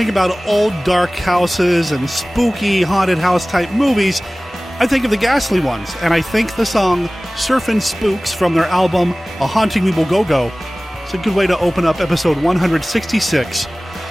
think about old dark houses and spooky haunted house type movies, I think of the ghastly ones, and I think the song Surfin' Spooks from their album A Haunting We Will Go Go. It's a good way to open up episode 166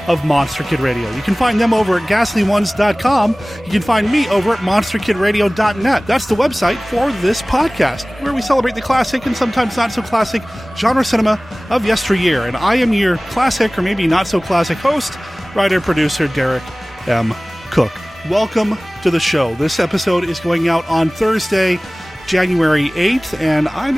of Monster Kid Radio. You can find them over at ghastlyones.com. You can find me over at monsterkidradio.net. That's the website for this podcast, where we celebrate the classic and sometimes not so classic genre cinema of yesteryear. And I am your classic, or maybe not so classic host, writer, producer Derek M. Koch. Welcome to the show. This episode is going out on Thursday, January 8th, and I'm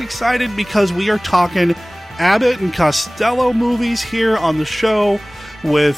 excited because we are talking Abbott and Costello movies here on the show with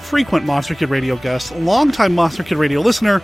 frequent Monster Kid Radio guest, longtime Monster Kid Radio listener,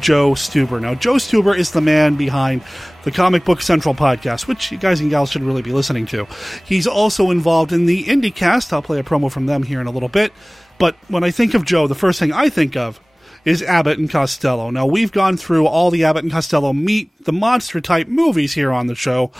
Joe Stuber. Now, Joe Stuber is the man behind the Comic Book Central podcast, which you guys and gals should really be listening to. He's also involved in the IndyCast. I'll play a promo from them here in a little bit. But when I think of Joe, the first thing I think of is Abbott and Costello. Now, we've gone through all the Abbott and Costello meet the monster type movies here on the show.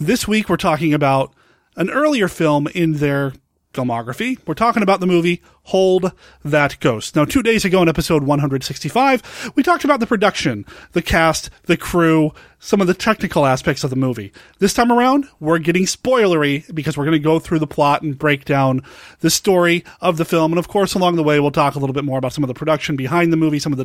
This week, we're talking about an earlier film in their filmography. We're talking about the movie Hold That Ghost. Now, two days ago in episode 165, we talked about the production, the cast, the crew, some of the technical aspects of the movie. This time around, we're getting spoilery because we're going to go through the plot and break down the story of the film. And of course, along the way, we'll talk a little bit more about some of the production behind the movie, some of the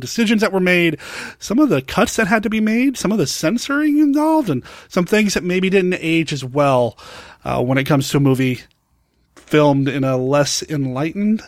decisions that were made, some of the cuts that had to be made, some of the censoring involved, and some things that maybe didn't age as well uh, when it comes to a movie filmed in a less enlightened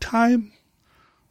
time.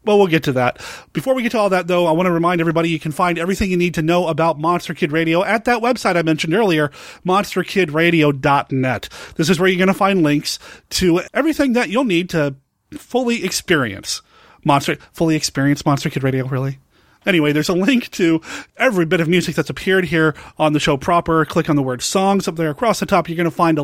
Well, we'll get to that. Before we get to all that, though, I want to remind everybody you can find everything you need to know about Monster Kid Radio at that website I mentioned earlier, monsterkidradio.net. This is where you're going to find links to everything that you'll need to fully experience Monster, fully experience Monster Kid Radio, really? Anyway, there's a link to every bit of music that's appeared here on the show proper. Click on the word songs up there across the top. You're going to find a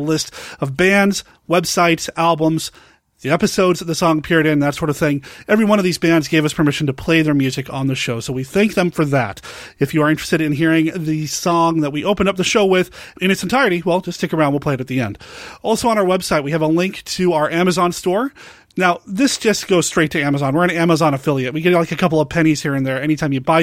list of bands, websites, albums, the episodes that the song appeared in, that sort of thing. Every one of these bands gave us permission to play their music on the show, so we thank them for that. If you are interested in hearing the song that we opened up the show with in its entirety, well, just stick around. We'll play it at the end. Also on our website, we have a link to our Amazon store. Now, this just goes straight to Amazon. We're an Amazon affiliate. We get like a couple of pennies here and there anytime you buy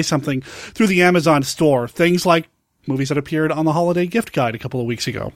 something through the Amazon store. Things like movies that appeared on the holiday gift guide a couple of weeks ago.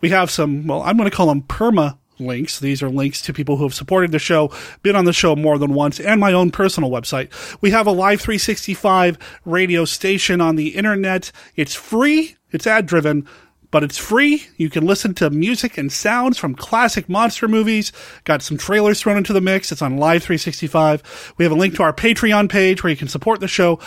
We have some, well, I'm going to call them perma links. These are links to people who have supported the show, been on the show more than once, and my own personal website. We have a Live 365 radio station on the internet. It's free. It's ad driven but it's free. You can listen to music and sounds from classic monster movies. Got some trailers thrown into the mix. It's on Live 365. We have a link to our Patreon page where you can support the show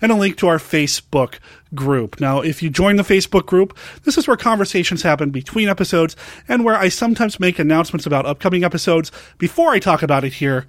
and a link to our Facebook group. Now, if you join the Facebook group, this is where conversations happen between episodes and where I sometimes make announcements about upcoming episodes before I talk about it here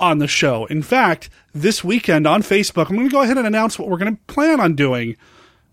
on the show. In fact, this weekend on Facebook, I'm going to go ahead and announce what we're going to plan on doing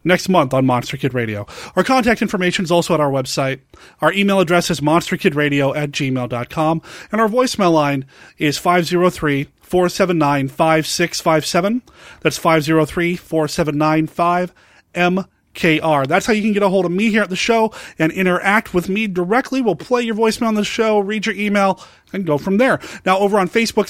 next month on Monster Kid Radio. Our contact information is also at our website. Our email address is monsterkidradio at gmail.com, and our voicemail line is 503 479 5657. That's 503 479 5MKR. That's how you can get a hold of me here at the show and interact with me directly. We'll play your voicemail on the show, read your email, and go from there. Now, over on Facebook,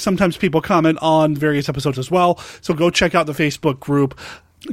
sometimes people comment on various episodes as well. So go check out the Facebook group.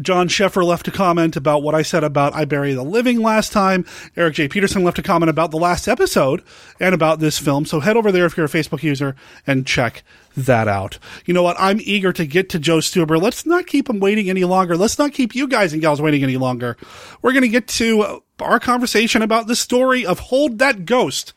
John Sheffer left a comment about what I said about I Bury the Living last time. Eric J. Peterson left a comment about the last episode and about this film. So head over there if you're a Facebook user and check that out. You know what? I'm eager to get to Joe Stuber. Let's not keep him waiting any longer. Let's not keep you guys and gals waiting any longer. We're going to get to our conversation about the story of Hold That Ghost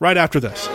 right after this.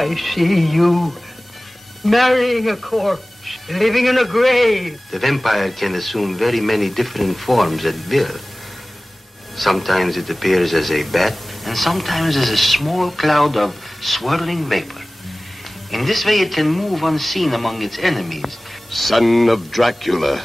I see you marrying a corpse, living in a grave. The vampire can assume very many different forms at will. Sometimes it appears as a bat, and sometimes as a small cloud of swirling vapor. In this way, it can move unseen among its enemies. Son of Dracula,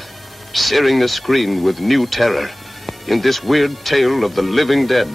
searing the screen with new terror in this weird tale of the living dead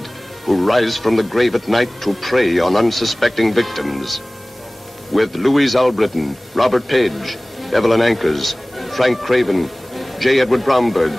who rise from the grave at night to prey on unsuspecting victims. With Louise Allbritton, Robert Paige, Evelyn Ankers, Frank Craven, J. Edward Bromberg,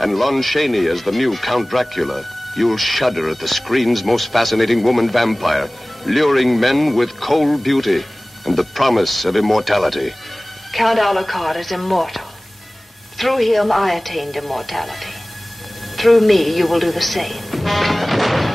and Lon Chaney as the new Count Dracula, you'll shudder at the screen's most fascinating woman vampire, luring men with cold beauty and the promise of immortality. Count Alucard is immortal. Through him, I attained immortality. Through me, you will do the same.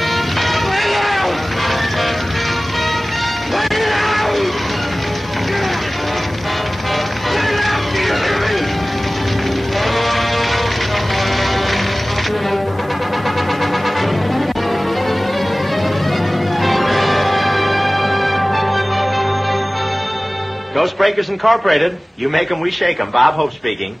Ghostbreakers Incorporated. You make 'em, we shake 'em. Bob Hope speaking.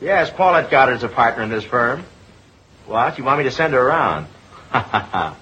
Yes, Paulette Goddard's a partner in this firm. What? You want me to send her around? Ha ha ha.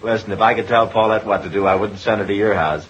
Listen, if I could tell Paulette what to do, I wouldn't send her to your house.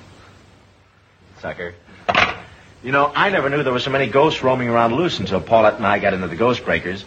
Sucker. You know, I never knew there were so many ghosts roaming around loose until Paulette and I got into the Ghostbreakers.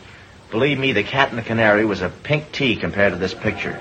Believe me, the cat and the canary was a pink tea compared to this picture.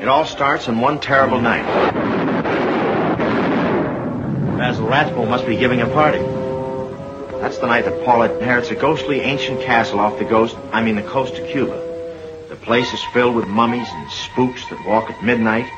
It all starts on one terrible night. Basil Rathbone must be giving a party. That's the night that Paulette inherits a ghostly ancient castle off the coast, I mean the coast of Cuba. The place is filled with mummies and spooks that walk at midnight.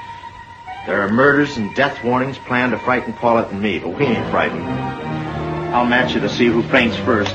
There are murders and death warnings planned to frighten Paulette and me, but we ain't frightened. I'll match you to see who faints first.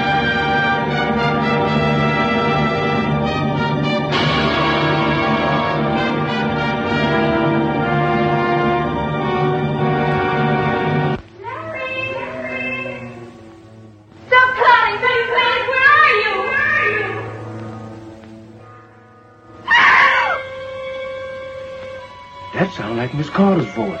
Like Miss Carter's voice.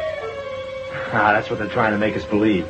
Ah, that's what they're trying to make us believe.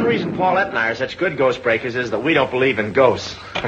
One reason Paulette and I are such good ghost breakers is that we don't believe in ghosts.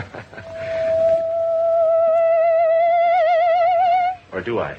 or do I?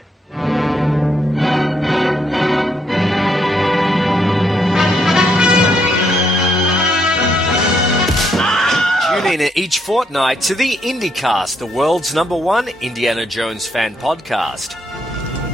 Tune in each fortnight to the IndyCast, the world's number one Indiana Jones fan podcast.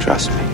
Trust me.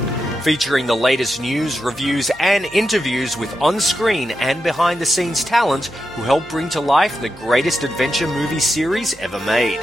Featuring the latest news, reviews, and interviews with on screen and behind the scenes talent who help bring to life the greatest adventure movie series ever made.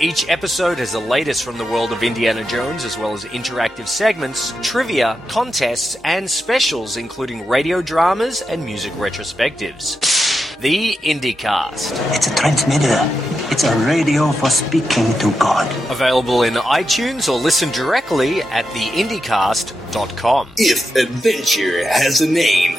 Each episode has the latest from the world of Indiana Jones, as well as interactive segments, trivia, contests, and specials, including radio dramas and music retrospectives. The IndyCast. It's a transmitter. It's a radio for speaking to God. Available in iTunes or listen directly at theindycast.com. If adventure has a name,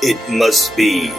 it must be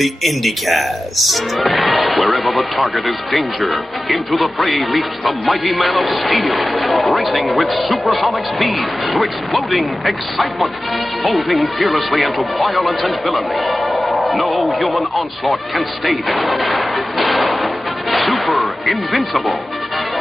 the IndyCast. Wherever the target is danger, into the fray leaps the mighty man of steel, racing with supersonic speed to exploding excitement, bolting fearlessly into violence and villainy. No human onslaught can stay him. Super invincible,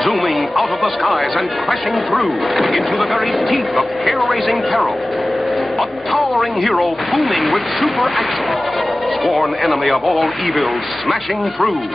zooming out of the skies and crashing through into the very teeth of hair-raising peril. A towering hero booming with super action. Sworn enemy of all evil, smashing through.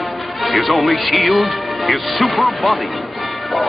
His only shield, his super body.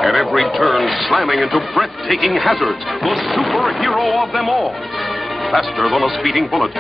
At every turn slamming into breathtaking hazards, the superhero of them all. Faster than a speeding bullet.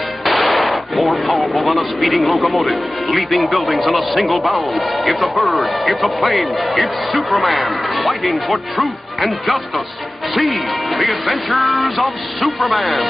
More powerful than a speeding locomotive, leaping buildings in a single bound. It's a bird, it's a plane, it's Superman, fighting for truth and justice. See the adventures of Superman.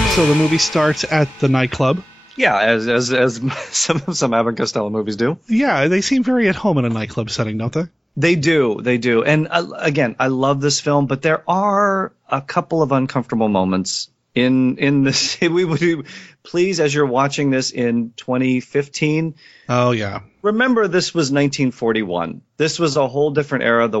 So the movie starts at the nightclub. Yeah, as as as some some Abbott Costello movies do. Yeah, they seem very at home in a nightclub setting, don't they? They do, they do. And uh, again, I love this film, but there are a couple of uncomfortable moments in in this. We would please, as you're watching this in 2015, Oh yeah. remember this was 1941. This was a whole different era. The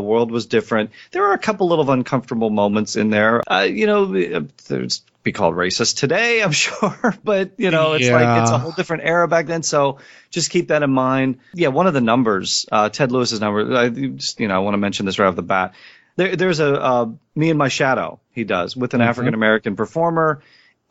world was different. There are a couple little uncomfortable moments in there. Uh, you know, uh, there's be called racist today, I'm sure, but you know, it's like it's a whole different era back then. So just keep that in mind. Yeah, one of the numbers, uh, Ted Lewis's number. I just you know, I want to mention this right off the bat. There, there's a uh, me and my shadow he does with an Mhm. African American performer.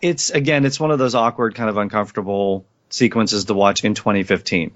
It's again, it's one of those awkward, kind of uncomfortable sequences to watch in 2015.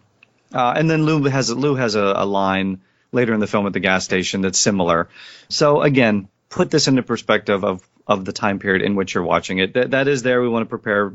Uh, and then Lou has Lou has a, a line later in the film at the gas station that's similar. So again, put this into perspective of of the time period in which you're watching it. That that is there. We want to prepare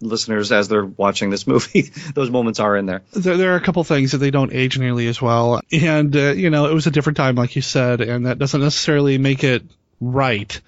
listeners as they're watching this movie. Those moments are in there. There, there are a couple things that they don't age nearly as well, and uh, you know it was a different time, like you said, and that doesn't necessarily make it right,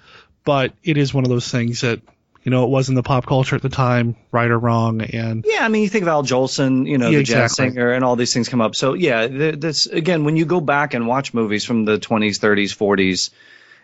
but it is one of those things that you know it was in the pop culture at the time, right or wrong, and Yeah, I mean, you think of Al Jolson, you know, Yeah, the jazz exactly. singer, and all these things come up. So yeah, this again, when you go back and watch movies from the 20s, 30s, 40s,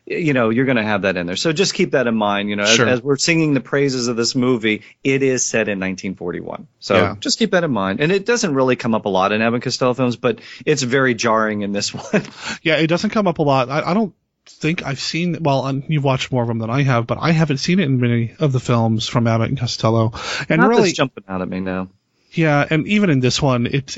you know, you're going to have that in there. So just keep that in mind. You know, as, Sure. as we're singing the praises of this movie, it is set in 1941. So Yeah. just keep that in mind. And it doesn't really come up a lot in Abbott and Costello films, but it's very jarring in this one. yeah, it doesn't come up a lot. I, I don't think I've seen. Well, you've watched more of them than I have, but I haven't seen it in many of the films from Abbott and Costello, and Not really, jumping out at me now. yeah, and even in this one, it's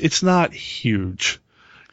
it's not huge.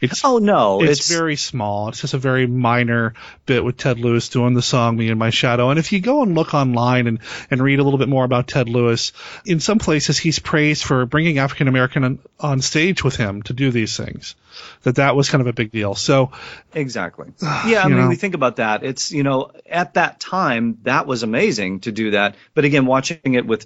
It's oh no, it's, it's- very small. It's just a very minor bit with Ted Lewis doing the song "Me and My Shadow." And if you go and look online and and read a little bit more about Ted Lewis, in some places he's praised for bringing African American on, on stage with him to do these things. That that was kind of a big deal. So Exactly. Yeah, I mean, know. we think about that. It's you know, at that time, that was amazing to do that. But again, watching it with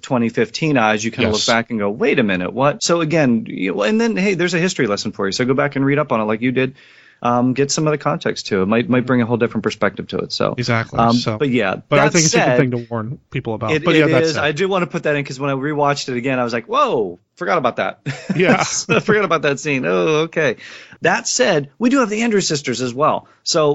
2015 eyes, you kind of look back and go, "Wait a minute, what?" So again, you, and then hey, there's a history lesson for you. So go back and read up on it like you did. Um, get some of the context to it. Might might bring a whole different perspective to it. So exactly. Um, so, but yeah, but I think it's a good thing to warn people about. It, but yeah, it that's is. it. I do want to put that in because when I rewatched it again, I was like, "Whoa, forgot about that." Yeah. I forgot about that scene. Oh, okay. That said, we do have the Andrews sisters as well. So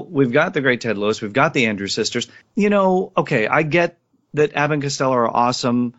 we've got the great Ted Lewis. We've got the Andrews sisters. You know, okay, I get that Abbott and Costello are awesome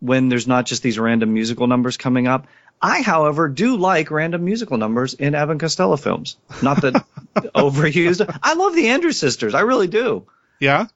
when there's not just these random musical numbers coming up. I, however, do like random musical numbers in and Costello films. Not that overused. I love the Andrews sisters. I really do. yeah.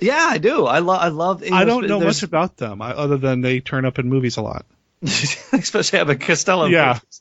Yeah, I do. I love. I love. I don't know much about them I, other than they turn up in movies a lot. especially and Costello. Yeah. movies.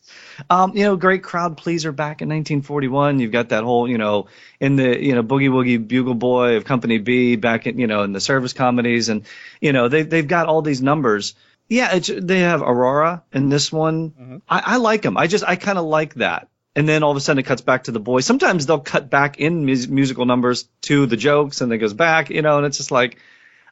Um, you know, great crowd pleaser back in 1941. You've got that whole, you know, in the, you know, Boogie Woogie Bugle Boy of Company B back in, you know, in the service comedies, and you know, they they've got all these numbers. Yeah, it's, they have Aurora in this one. Mm-hmm. I, I like them. I just I kind of like that. And then all of a sudden it cuts back to the boys. Sometimes they'll cut back in mus- musical numbers to the jokes, and then it goes back, you know, and it's just like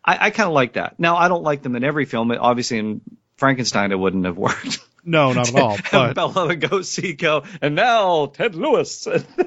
I, I kind of like that. Now I don't like them in every film. Obviously, in Frankenstein, it wouldn't have worked. No, not at all. But Bela Lugosi go, and now Ted Lewis and,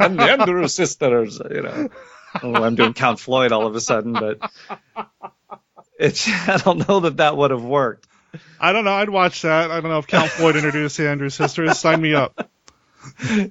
and the Andrews sisters. You know, oh, I'm doing Count Floyd all of a sudden, but it's I don't know that that would have worked. I don't know. I'd watch that. I don't know if Count Floyd introduced the Andrews sisters. Sign me up.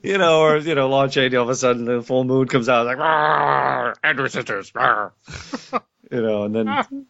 You know, or you know, Lon Chaney all of a sudden the full moon comes out like "Rawr, Andrews sisters. rawr." You know, and then.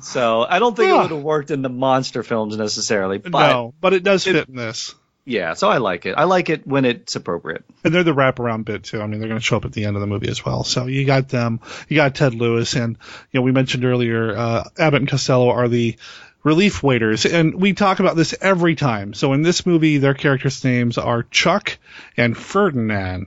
So I don't think it would have worked in the monster films necessarily, but no, but it does fit in this. Yeah. So I like it. I like it when it's appropriate. And they're the wraparound bit too. I mean, they're going to show up at the end of the movie as well. So you got them. You got Ted Lewis, and you know we mentioned earlier uh, Abbott and Costello are the relief waiters, and we talk about this every time. So in this movie, their characters' names are Chuck and Ferdinand.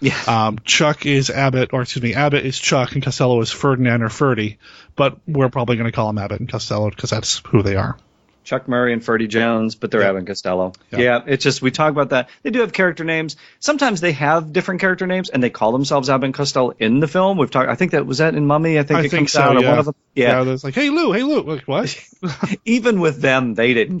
Yeah. Um, Chuck is Abbott, or excuse me, Abbott is Chuck, and Costello is Ferdinand or Ferdy. But we're probably going to call them Abbott and Costello because that's who they are. Chuck Murray and Ferdy Jones, but they're Abbott and Costello. Yeah. Yeah. it's just we talk about that. They do have character names. Sometimes they have different character names, and they call themselves Abbott and Costello in the film. We've talked. I think that was that in Mummy. I think I it think comes so. out yeah. of one of them. Yeah. yeah. There's like, hey Lou, hey Lou. Like what? Even with them, they didn't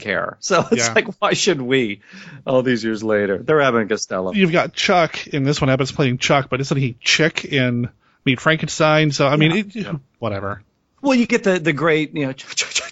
care. So it's Yeah. like, why should we? All these years later, they're Abbott and Costello. You've got Chuck in this one. Abbott's playing Chuck, but isn't he Chick in Meet Frankenstein? So I mean, it, whatever. Well, you get the the great, you know, Chuck, Chuck,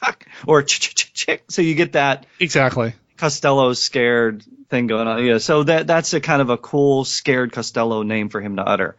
Chuck, or Chuck. So you get that Exactly. Costello scared thing going on. Yeah, so that that's a kind of a cool scared Costello name for him to utter,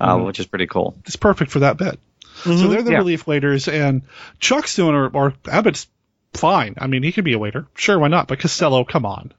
uh, Mhm. which is pretty cool. It's perfect for that bit. So Mhm, they're the yeah. relief waiters, and Chuck's doing, or, or Abbott's fine. I mean, he could be a waiter. Sure, why not? But Costello, come on.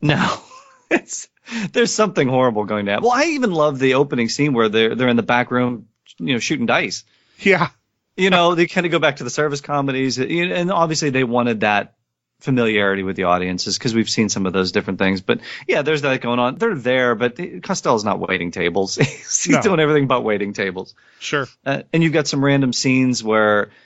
No, it's there's something horrible going to happen. Well, I even love the opening scene where they're they're in the back room, you know, shooting dice. Yeah. You know, they kind of go back to the service comedies, and obviously they wanted that familiarity with the audiences because we've seen some of those different things. But yeah, there's that going on. They're there, but Costello's not waiting tables. He's No. doing everything but waiting tables. Sure. Uh, and you've got some random scenes where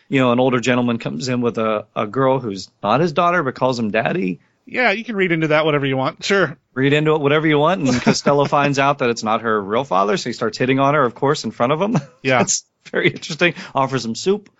you know an older gentleman comes in with a, a girl who's not his daughter but calls him daddy. Yeah, you can read into that whatever you want. Sure. Read into it whatever you want, and Costello finds out that it's not her real father, so he starts hitting on her, of course, in front of him. Yeah. very interesting. Offers him soup.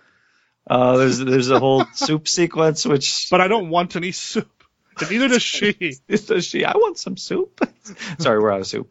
Uh, there's there's a whole soup sequence which. But I don't want any soup. And neither does she. Does she? I want some soup. Sorry, we're out of soup.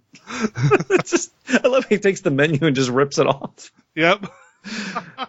It's just, I love how he takes the menu and just rips it off. Yep.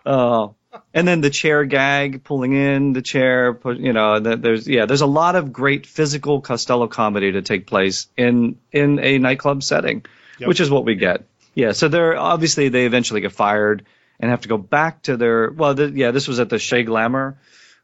Oh, and then the chair gag, pulling in the chair, put, you know, there's yeah, there's a lot of great physical Costello comedy to take place in in a nightclub setting, Yep. which is what we get. Yeah, so they're obviously they eventually get fired and have to go back to their well, th- yeah, this was at the Chez Glamour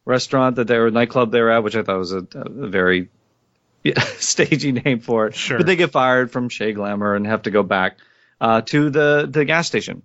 restaurant that they were nightclub they were at, which I thought was a, a very yeah, stagey name for it. Sure. But they get fired from Chez Glamour and have to go back uh, to the the gas station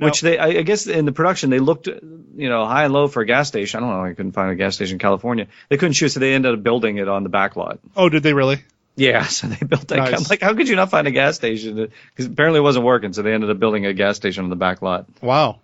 which they I, I guess in the production they looked you know high and low for a gas station. I don't know. I couldn't find a gas station in California. They couldn't shoot, so they ended up building it on the back lot. Oh, did they really? Yeah, so they built that. Nice. I'm like, how could you not find a gas station? Because apparently it wasn't working, so they ended up building a gas station on the back lot. Wow.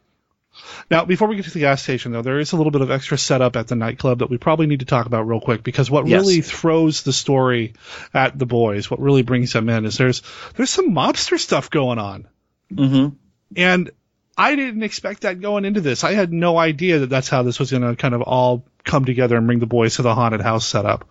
Now, before we get to the gas station, though, there is a little bit of extra setup at the nightclub that we probably need to talk about real quick because what Yes. really throws the story at the boys, what really brings them in, is there's there's some mobster stuff going on, Mm-hmm. and I didn't expect that going into this. I had no idea that that's how this was going to kind of all come together and bring the boys to the haunted house setup.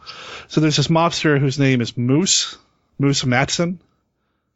So there's this mobster whose name is Moose, Moose Matson.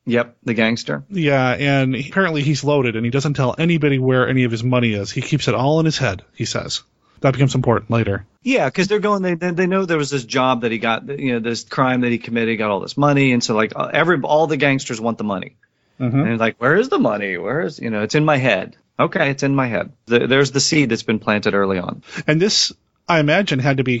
Yep, the gangster. Yeah, and apparently he's loaded and he doesn't tell anybody where any of his money is. He keeps it all in his head, he says. That becomes important later. Yeah, because they're going. They they know there was this job that he got. You know, this crime that he committed. He got all this money, and so like uh, every all the gangsters want the money. Mm-hmm. And like, where is the money? Where is you know? It's in my head. Okay, it's in my head. The, there's the seed that's been planted early on. And this, I imagine, had to be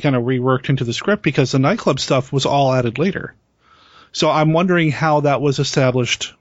kind of reworked into the script because the nightclub stuff was all added later. So I'm wondering how that was established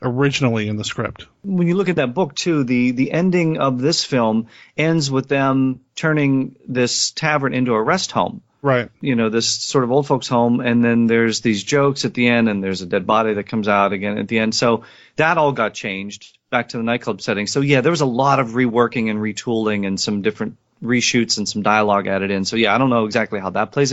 originally in the script. when you look at that book too, the the ending of this film ends with them turning this tavern into a rest home. Right. You know, this sort of old folks home, and then there's these jokes at the end, and there's a dead body that comes out again at the end. So that all got changed back to the nightclub setting. So yeah, there was a lot of reworking and retooling and some different reshoots and some dialogue added in. So yeah, I don't know exactly how that plays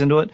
into it,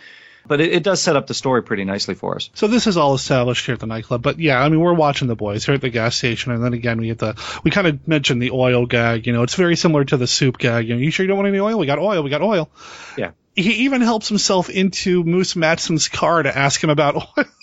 but it, it does set up the story pretty nicely for us. So this is all established here at the nightclub. But yeah, I mean, we're watching the boys here at the gas station, and then again we get the we kind of mentioned the oil gag. You know, it's very similar to the soup gag. You know, you sure you don't want any oil? We got oil. We got oil. Yeah. He even helps himself into Moose Matson's car to ask him about oil.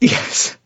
Yes.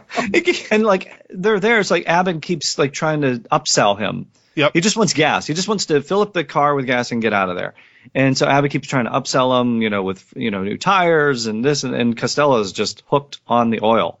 and like they're there, it's like Abbott keeps like trying to upsell him. Yep. He just wants gas. He just wants to fill up the car with gas and get out of there. And so Abbott keeps trying to upsell him, you know, with you know new tires and this, and, and Costello is just hooked on the oil.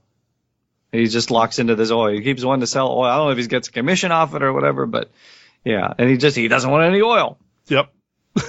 He just locks into this oil. He keeps wanting to sell oil. I don't know if he gets a commission off it or whatever, but yeah. And he just he doesn't want any oil. Yep.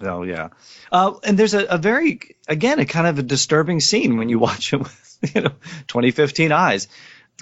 Oh yeah, uh, and there's a, a very again a kind of a disturbing scene when you watch it with you know 2015 eyes.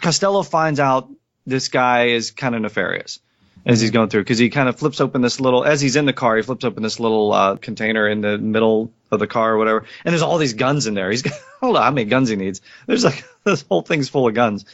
Costello finds out this guy is kind of nefarious as he's going through because he kind of flips open this little as he's in the car he flips open this little uh, container in the middle of the car or whatever and there's all these guns in there. He's got hold on how many guns he needs. There's like this whole thing's full of guns,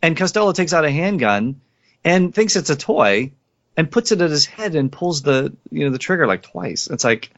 and Costello takes out a handgun and thinks it's a toy and puts it at his head and pulls the you know the trigger like twice. It's like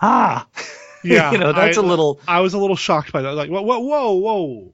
ah, Yeah. you know that's a a little I was a little shocked by that. Like, whoa, whoa, whoa.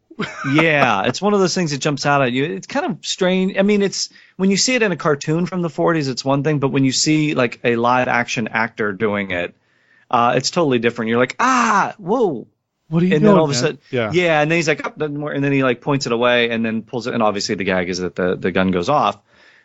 Yeah. It's one of those things that jumps out at you. It's kind of strange. I mean, it's when you see it in a cartoon from the 40s, it's one thing, but when you see like a live action actor doing it, uh, it's totally different. You're like ah, whoa. What are you and doing? then all of a sudden, yeah. yeah, and then he's like, "Up, doesn't and then he like points it away, and then pulls it. And obviously, the gag is that the the gun goes off,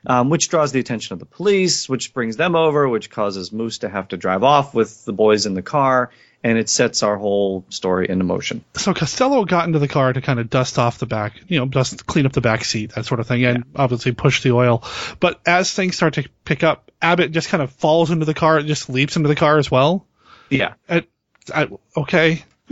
um, which draws the attention of the police, which brings them over, which causes Moose to have to drive off with the boys in the car, and it sets our whole story into motion. So Costello got into the car to kind of dust off the back, you know, dust, clean up the back seat, that sort of thing, and obviously push the oil. But as things start to pick up, Abbott just kind of falls into the car, just leaps into the car as well. Yeah. I, okay.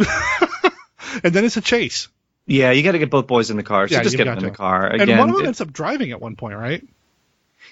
and then it's a chase. Yeah, you got to get both boys in the car. So Yeah, just get them in to. the car. Again, and one of them it- ends up driving at one point, right?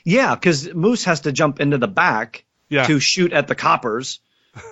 Yeah, because Moose has to jump into the back Yeah. to shoot at the coppers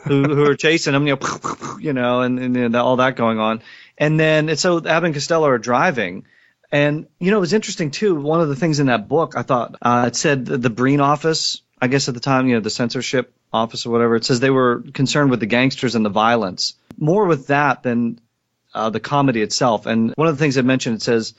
who, who are chasing him, you know, you know, and, and know, all that going on. And then and so Abbott and Costello are driving. And you know, it was interesting too. One of the things in that book, I thought uh, it said the, the Breen office. I guess at the time, you know, the censorship office or whatever. It says they were concerned with the gangsters and the violence, more with that than uh, the comedy itself. And one of the things I mentioned, it says,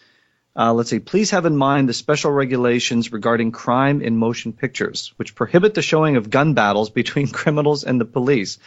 uh, let's see, please have in mind the special regulations regarding crime in motion pictures, which prohibit the showing of gun battles between criminals and the police.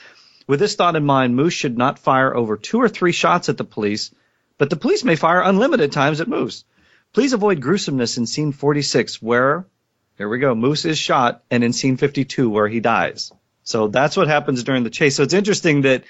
With this thought in mind, Moose should not fire over two or three shots at the police, but the police may fire unlimited times at Moose. Please avoid gruesomeness in scene 46, where, here we go, Moose is shot, and in scene 52, where he dies. So that's what happens during the chase. So it's interesting that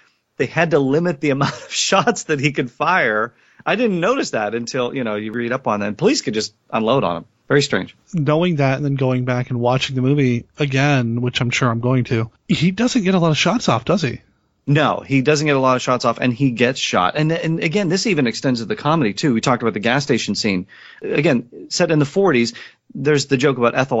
they had to limit the amount of shots that he could fire. I didn't notice that until, you know, you read up on that. And police could just unload on him. Very strange. Knowing that and then going back and watching the movie again, which I'm sure I'm going to, he doesn't get a lot of shots off, does he? No, he doesn't get a lot of shots off, and he gets shot. And and again, this even extends to the comedy too. We talked about the gas station scene. Again, set in the 40s, there's the joke about ethyl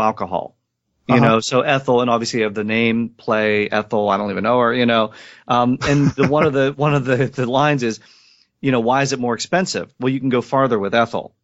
alcohol. You Uh-huh. know, so Ethel, and obviously you have the name play Ethel. I don't even know her. You know, um, and the, one of the one of the, the lines is, you know, why is it more expensive? Well, you can go farther with ethyl.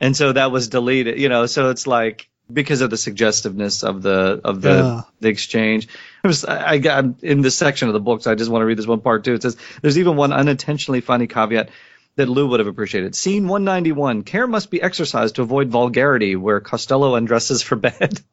and so that was deleted. You know, so it's like because of the suggestiveness of the of the Yeah. the exchange. It was I I got in this section of the book, so I just want to read this one part too. It says there's even one unintentionally funny caveat that Lou would have appreciated. Scene 191: Care must be exercised to avoid vulgarity, where Costello undresses for bed.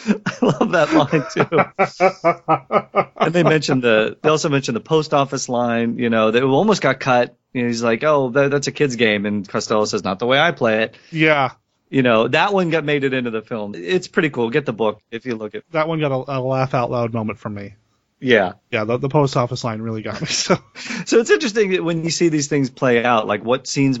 I love that line too. and they mentioned the they also mentioned the post office line. You know, that almost got cut. You know, he's like, "Oh, that, that's a kid's game," and Costello says, "Not the way I play it." Yeah. You know, that one got made it into the film. It's pretty cool. Get the book if you look at. That one got a, a laugh out loud moment from me. Yeah. Yeah, the, the post office line really got me. So So it's interesting that when you see these things play out, like what scenes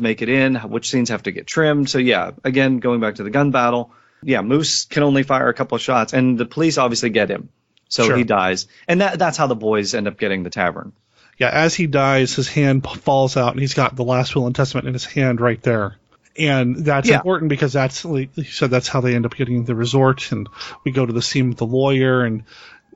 make it in, which scenes have to get trimmed. So yeah, again, going back to the gun battle, yeah, Moose can only fire a couple of shots, and the police obviously get him, so Sure. he dies, and that that's how the boys end up getting the tavern. yeah, as he dies, his hand falls out, and he's got the last will and testament in his hand right there. And that's Yeah. important because that's like you said that's how they end up getting the resort. And we go to the scene with the lawyer, and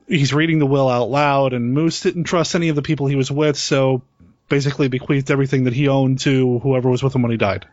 he's reading the will out loud. And Moose didn't trust any of the people he was with, so basically bequeathed everything that he owned to whoever was with him when he died.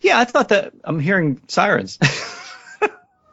Yeah, I thought that I'm hearing sirens.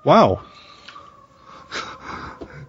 Wow.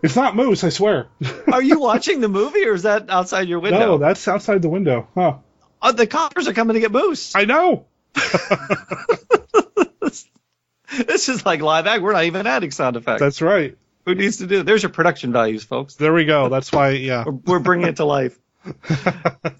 It's not Moose, I swear. Are you watching the movie, or is that outside your window? No, that's outside the window. Huh. Oh, the coppers are coming to get Moose. I know. This is like live act. We're not even adding sound effects. That's right. Who needs to do? It? There's your production values, folks. There we go. That's why, yeah. We're, we're bringing it to life.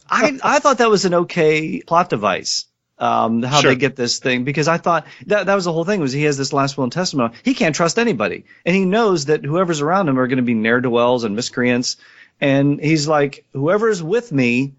I I thought that was an okay plot device. Um, how Sure. they get this thing because I thought that that was the whole thing was he has this last will and testament. He can't trust anybody, and he knows that whoever's around him are going to be ne'er do wells and miscreants. And he's like, whoever's with me,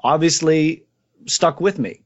obviously stuck with me.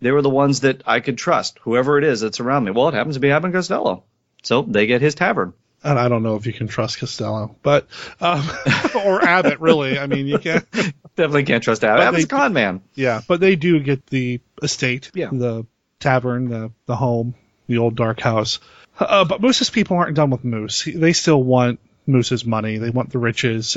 They were the ones that I could trust. Whoever it is that's around me. Well, it happens to be Abbott Costello, so they get his tavern. And I don't know if you can trust Costello, but um, or Abbott really. I mean, you can't. Definitely can't trust Abbott. But Abbott's a con man. Yeah, but they do get the estate, Yeah. the tavern, the the home, the old dark house. Uh, but Moose's people aren't done with Moose. They still want Moose's money. They want the riches,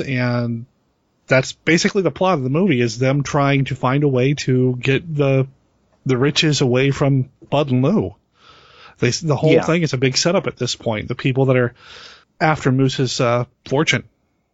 and that's basically the plot of the movie: is them trying to find a way to get the the riches away from Bud and Lou. They, the whole Yeah. thing is a big setup at this point. The people that are after Moose's uh, fortune.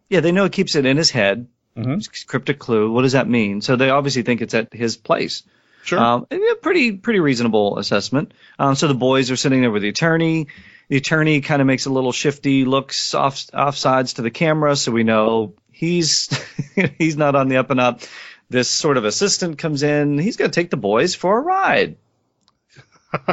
Yeah, they know it keeps it in his head. Mhm. Cryptic clue. What does that mean? So they obviously think it's at his place. Sure. Um, yeah, pretty pretty reasonable assessment. Um, so the boys are sitting there with the attorney. The attorney kind of makes a little shifty looks off offsides to the camera, so we know he's he's not on the up and up. This sort of assistant comes in. He's going to take the boys for a ride.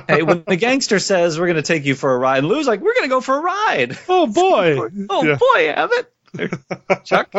Hey, when the gangster says we're going to take you for a ride, and Lou's like, we're going to go for a ride. Oh boy! Oh Yeah. boy, Abbott. Chuck.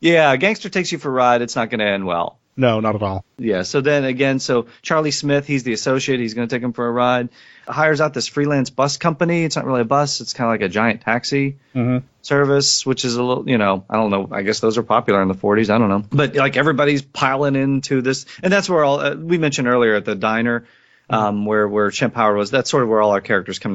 Yeah, Gangster takes you for a ride. It's not going to end well. No, not at all. Yeah. So then again, so Charlie Smith, he's the associate. He's going to take him for a ride. Hires out this freelance bus company. It's not really a bus. It's kind of like a giant taxi Mm-hmm. service, which is a little, you know, I don't know. I guess those are popular in the 40s. I don't know. But like everybody's piling into this, and that's where all uh, we mentioned earlier at the diner. Um, where where Shemp Howard was, that's sort of where all our characters come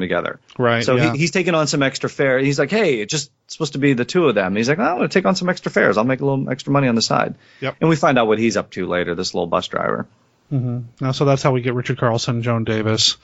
together. Right. So yeah. he, he's taking on some extra fare. He's like, hey, it's just supposed to be the two of them. He's like, oh, I'm going to take on some extra fares. I'll make a little extra money on the side. Yep. And we find out what he's up to later, this little bus driver. Mm-hmm. Now, so that's how we get Richard Carlson, Joan Davis,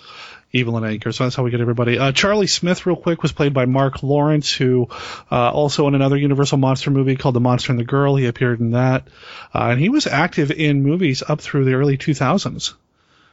Evelyn Ankers. So that's how we get everybody. Uh, Charlie Smith, real quick, was played by Marc Lawrence, who uh, also in another Universal monster movie called The Monster and the Girl. He appeared in that, uh, and he was active in movies up through the early 2000s.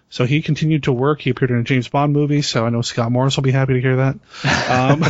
So he continued to work. He appeared in a James Bond movie. So I know Scott Morris will be happy to hear that. Um,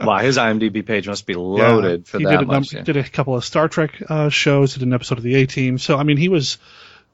wow, his IMDb page must be loaded Yeah, for he that did a, much. num- yeah. did a couple of Star Trek uh, shows, did an episode of the A Team. So I mean, he was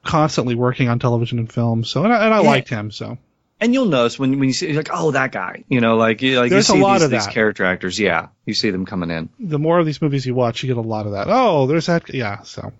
constantly working on television and film. So and I, and I Yeah. liked him. So And you'll notice when when you see like, oh, that guy, you know, like you like There's a you see lot these, of these character actors. Yeah, you see them coming in. the more of these movies you watch, you get a lot of that. Oh, there's that. Yeah. So.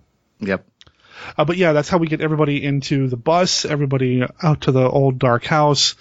Yep. Uh, but yeah, that's how we get everybody into the bus, everybody out to the old dark house,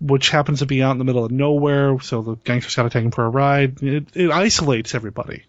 which happens to be out in the middle of nowhere. So the gangsters got to take them for a ride. It, it isolates everybody.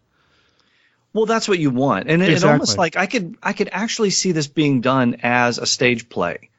Well, that's what you want, and it, it almost like I could I could actually see this being done as a stage play.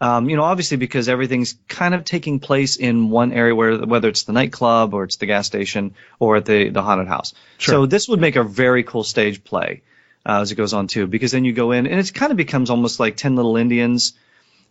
Um, you know, obviously because everything's kind of taking place in one area, where whether it's the nightclub or it's the gas station or at the the haunted house. Sure. So this would make a very cool stage play uh, as it goes on too, because then you go in and it kind of becomes almost like Ten Little Indians.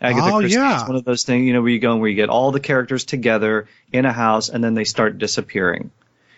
Agatha Oh, Christie yeah. is one of those things, you know, where you go and where you get all the characters together in a house and then they start disappearing.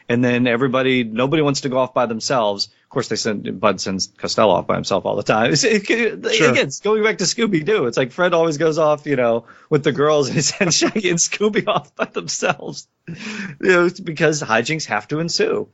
And then everybody, nobody wants to go off by themselves. Of course, they send Bud sends Costello off by himself all the time. It's, it, it- Sure. Again, it's going back to Scooby Doo. It's like Fred always goes off, you know, with the girls, and he sends Shaggy and Scooby off by themselves. You know, it's because hijinks have to ensue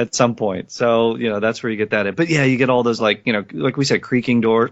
at some point. So you know that's where you get that. In. But yeah, you get all those like you know, like we said, creaking doors.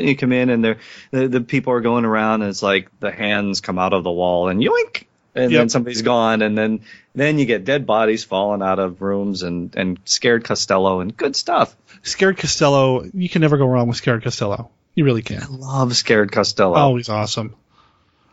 You come in and they're, the the people are going around, and it's like the hands come out of the wall and yoink, and Yep. then somebody's gone, and then then you get dead bodies falling out of rooms and and scared Costello and good stuff. Scared Costello, you can never go wrong with Scared Costello. You really can. I Love scared Costello. Always awesome.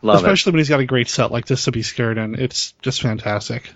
Love it. Especially when he's got a great set like this to be scared in. It's just fantastic.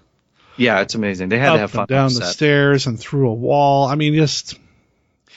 Yeah, it's amazing. They had to have fun down the stairs and through a wall. I mean, just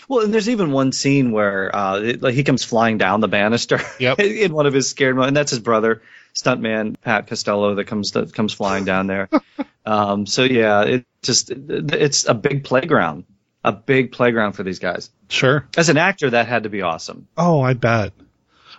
Well, and there's even one scene where uh, it, like he comes flying down the banister Yep. in one of his scared moments, and that's his brother, stuntman Pat Costello, that comes that comes flying down there. um, so yeah, it just it, it's a big playground, a big playground for these guys. sure. As an actor, that had to be awesome. Oh, I bet.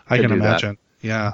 I can do that. imagine. Yeah.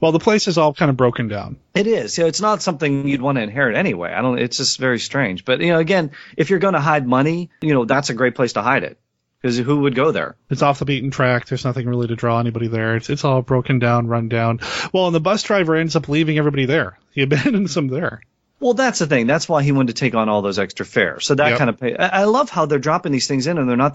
Well, the place is all kind of broken down. It is. You know, it's not something you'd want to inherit anyway. I don't. It's just very strange. But you know, again, if you're going to hide money, you know, that's a great place to hide it because who would go there? It's off the beaten track. There's nothing really to draw anybody there. It's it's all broken down, run down. Well, and the bus driver ends up leaving everybody there. He abandons them there. Well, that's the thing. That's why he wanted to take on all those extra fares. So that Yep. kind of pay. I love how they're dropping these things in and they're not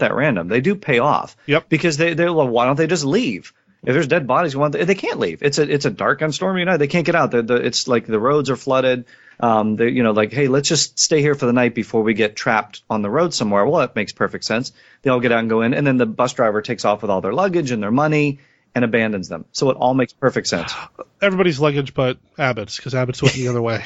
that random. They do pay off. Yep. Because they they're well, why don't they just leave? If there's dead bodies, don't they, they can't leave. It's a it's a dark and stormy night. They can't get out. The, the, it's like the roads are flooded. Um, they you know like hey, let's just stay here for the night before we get trapped on the road somewhere. Well, that makes perfect sense. They all get out and go in, and then the bus driver takes off with all their luggage and their money and abandons them. So it all makes perfect sense. Everybody's luggage but Abbott's, because Abbott's went the other way.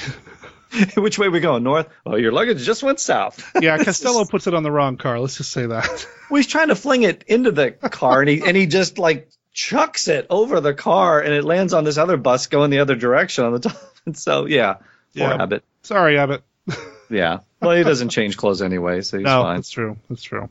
Which way we going? North? Oh, your luggage just went south. Yeah, Costello puts it on the wrong car. Let's just say that. Well, he's trying to fling it into the car, and he and he just like chucks it over the car, and it lands on this other bus going the other direction on the top. And so, yeah, poor Yeah. Abbott. Sorry, Abbott. Yeah. Well, he doesn't change clothes anyway, so he's no, fine. that's true. That's true.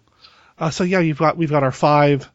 Uh, so yeah, you've got we've got our five.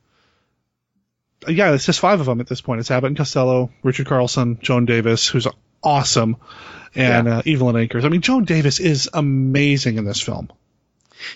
uh, Yeah, it's just five of them at this point. It's Abbott and Costello, Richard Carlson, Joan Davis, who's awesome, and uh, Evelyn Ankers. I mean, Joan Davis is amazing in this film.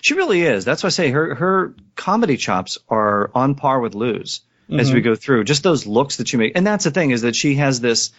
She really is. That's why I say her her comedy chops are on par with Lou's as we Mhm. go through. Just those looks that she makes, and that's the thing is that she has this.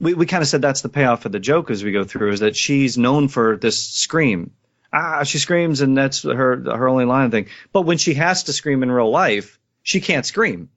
We we kind of said that's the payoff for the joke as we go through is that she's known for this scream. Ah, she screams, and that's her her only line thing. But when she has to scream in real life, she can't scream.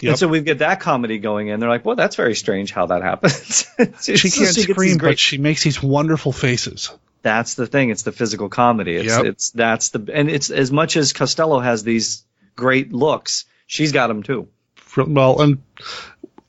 Yep. And so we get that comedy going in. They're like, well, that's very strange how that happens. She can't these scream, great- but she makes these wonderful faces. That's the thing. It's the physical comedy. It's Yep. it's that's the and it's as much as Costello has these great looks, she's got them too. Well, and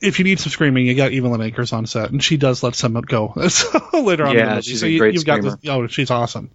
if you need some screaming, you got Evelyn Ankers on set, and she does let some go later on. in the Yeah, movie. she's so a you, great you've got screamer. this. Oh, she's awesome.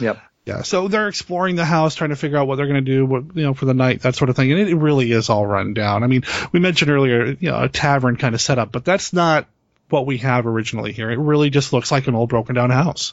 Yep. Yeah, so they're exploring the house, trying to figure out what they're going to do, what, you know, for the night, that sort of thing, and it, it really is all run down. I mean, we mentioned earlier, you know, a tavern kind of setup, but that's not what we have originally here. It really just looks like an old broken down house.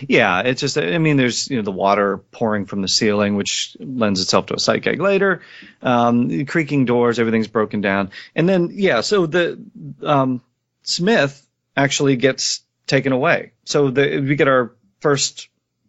Yeah, it's just I mean, there's you know the water pouring from the ceiling, which lends itself to a sight gag later. Um, creaking doors, everything's broken down, and then yeah, so the um, Smith actually gets taken away. So the, we get our first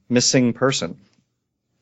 missing person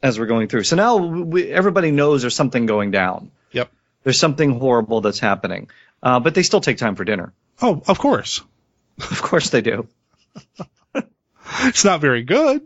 as we're going through. So now we, everybody knows there's something going down. Yep. There's something horrible that's happening, uh, but they still take time for dinner. Oh, of course. Of course they do. It's not very good.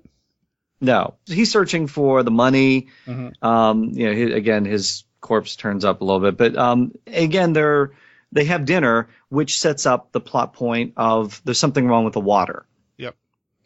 No, he's searching for the money. Mhm. Um, you know, he, again, his corpse turns up a little bit, but um, again, they're they have dinner, which sets up the plot point of there's something wrong with the water. Yep.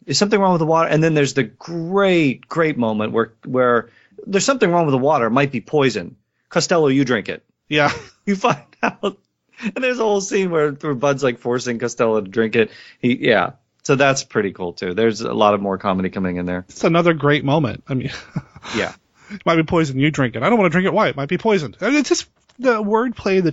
There's something wrong with the water, and then there's the great, great moment where where there's something wrong with the water. It might be poison. Costello, you drink it. Yeah. You find out, and there's a whole scene where, where Bud's like forcing Costello to drink it. He, yeah. So that's pretty cool too. There's a lot of more comedy coming in there. It's another great moment. I mean, Yeah. it might be poison. You drink it. I don't want to drink it. Why? It might be poisoned. I mean, it's just the wordplay, the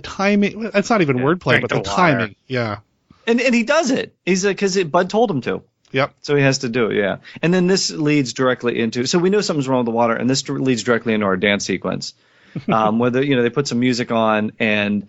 timing. It's not even wordplay, drink but the, the timing. Yeah. And and he does it. He's because Bud told him to. Yep. So he has to do it. Yeah. And then this leads directly into. So we know something's wrong with the water, and this leads directly into our dance sequence, um, where the, you know they put some music on, and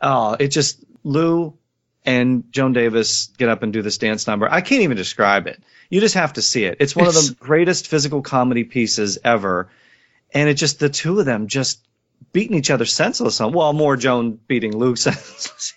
oh, it just Lou and Joan Davis get up and do this dance number. I can't even describe it. You just have to see it. It's one of the greatest physical comedy pieces ever, and it just the two of them just beating each other senseless on. Well, more Joan beating Lou senseless,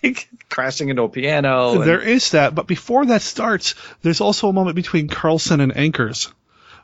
crashing into a piano. and- There is that, but before that starts, there's also a moment between Carlson and Ankers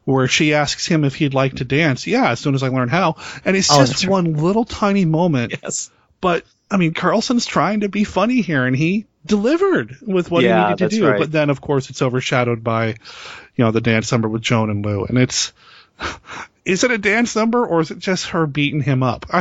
where she asks him if he'd like to dance. Yeah, as soon as I learn how. And it's Oh, just that's right. one little tiny moment. Yes. But I mean, Carlson's trying to be funny here, and he delivered with what Yeah, he needed to do. right. But then, of course, it's overshadowed by, you know, the dance number with Joan and Lou, and it's. Is it a dance number or is it just her beating him up?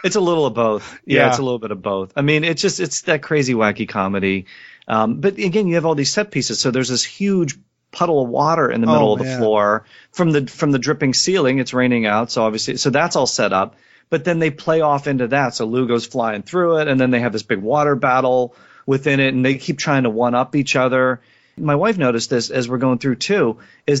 It's a little of both. Yeah, Yeah. it's a little bit of both. I mean, it's just it's that crazy wacky comedy. Um, but again, you have all these set pieces. So there's this huge puddle of water in the Oh, middle of the man. floor from the from the dripping ceiling. It's raining out, so obviously, so that's all set up. But then they play off into that. So Lou goes flying through it, and then they have this big water battle within it, and they keep trying to one up each other. My wife noticed this as we're going through too, is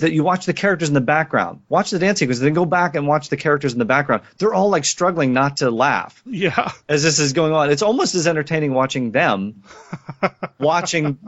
that you watch the characters in the background, watch the dance sequence, then go back and watch the characters in the background. They're all like struggling not to laugh yeah. as this is going on. It's almost as entertaining watching them, watching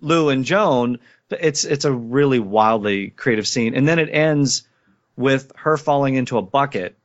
Lou and Joan. But It's it's a really wildly creative scene, and then it ends with her falling into a bucket.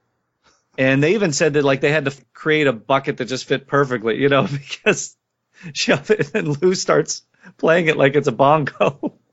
And they even said that like they had to create a bucket that just fit perfectly, you know, because she and Lou starts playing it like it's a bongo.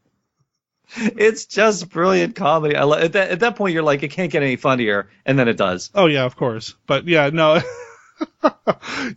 It's just brilliant comedy. I lo- at that at that point you're like it can't get any funnier, and then it does. Oh yeah, of course. But yeah, no.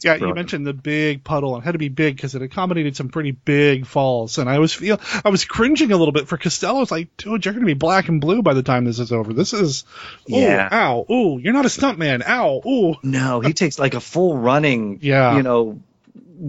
yeah, you mentioned the big puddle. It had to be big because it accommodated some pretty big falls, and I was feel I was cringing a little bit for Costello. It's like, dude, you're gonna be black and blue by the time this is over. This is, ooh, Yeah. ow, ooh, you're not a stuntman, ow, ooh. No, he takes like a full running, Yeah. you know,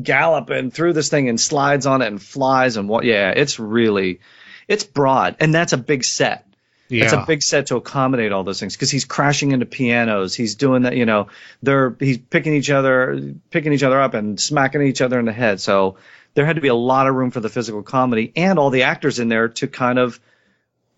gallop and through this thing and slides on it and flies and what? Yeah, it's really, it's broad, and that's a big set. yeah. It's a big set to accommodate all those things because he's crashing into pianos. He's doing that, you know. They're he's picking each other, picking each other up and smacking each other in the head. So there had to be a lot of room for the physical comedy and all the actors in there to kind of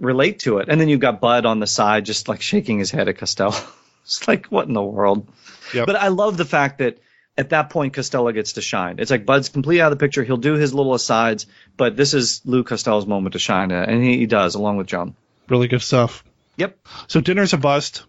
relate to it. And then you've got Bud on the side just like shaking his head at Costello. it's like what in the world? Yep. But I love the fact that at that point Costello gets to shine. It's like Bud's completely out of the picture. He'll do his little asides, but this is Lou Costello's moment to shine, uh, and he, he does along with Joan. Really good stuff. Yep. So dinner's a bust,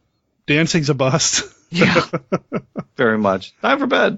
dancing's a bust. Yeah. Very much. Time for bed.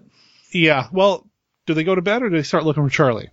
yeah. Well, do they go to bed or do they start looking for Charlie?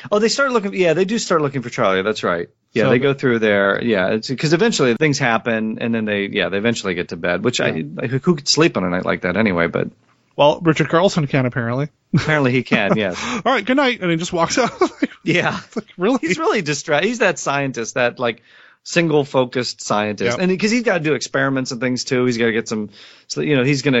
Oh, they start looking. Yeah, they do start looking for Charlie. That's right. Yeah, So they go through there. Yeah, because eventually things happen, and then they yeah they eventually get to bed. Which I who could sleep on a night like that anyway? But Well, Richard Carlson can apparently. apparently he can. Yes. All right, good night, and he just walks out. Yeah. really? He's really distracted. He's that scientist, that like single focused scientist, Yep. and because he's got to do experiments and things too. He's got to get some, so you know, he's going to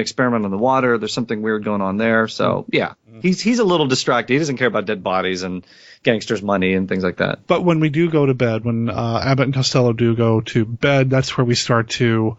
experiment on the water. There's something weird going on there. So yeah, he's he's a little distracted. He doesn't care about dead bodies and gangsters' money and things like that. But when we do go to bed, when uh, Abbott and Costello do go to bed, that's where we start to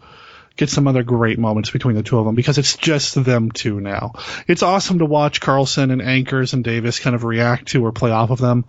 get some other great moments between the two of them because it's just them two now. It's awesome to watch Carlson and Ankers and Davis kind of react to or play off of them,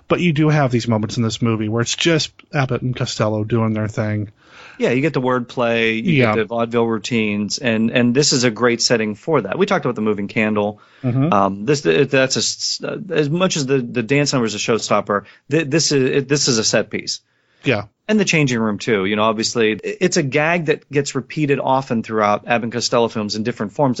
but you do have these moments in this movie where it's just Abbott and Costello doing their thing. Yeah, you get the wordplay, you Yeah. get the vaudeville routines, and and this is a great setting for that. We talked about the moving candle. Mhm. Um, this that's a as much as the the dance number is a showstopper. This is this is a set piece. Yeah. And the changing room too. You know, obviously it's a gag that gets repeated often throughout Abbott and Costello films in different forms,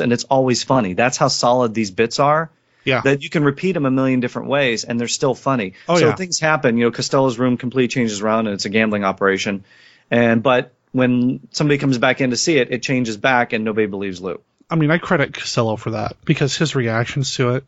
and it's always funny. That's how solid these bits are. Yeah. That you can repeat them a million different ways, and they're still funny. Oh, so yeah. things happen. You know, Costello's room completely changes around, and it's a gambling operation. And but when somebody comes back in to see it, it changes back, and nobody believes Lou. I mean, I credit Costello for that because his reactions to it,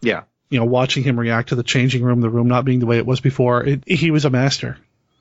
Yeah. you know, watching him react to the changing room, the room not being the way it was before, it, he was a master.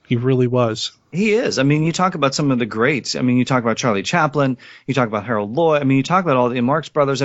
He really was. He is. I mean, you talk about some of the greats. I mean, you talk about Charlie Chaplin. You talk about Harold Lloyd. I mean, you talk about all the Marx Brothers.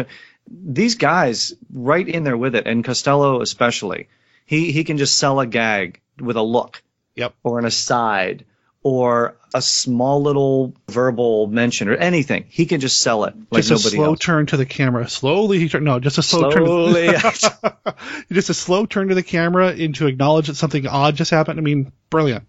These guys, right in there with it, and Costello especially. He he can just sell a gag with a look. Yep. Or an aside, or a small little verbal mention, or anything. He can just sell it like just a slow else. turn to the camera. Slowly he turned. No, just a slow Slowly. turn. To, just a slow turn to the camera and to acknowledge that something odd just happened. I mean, brilliant.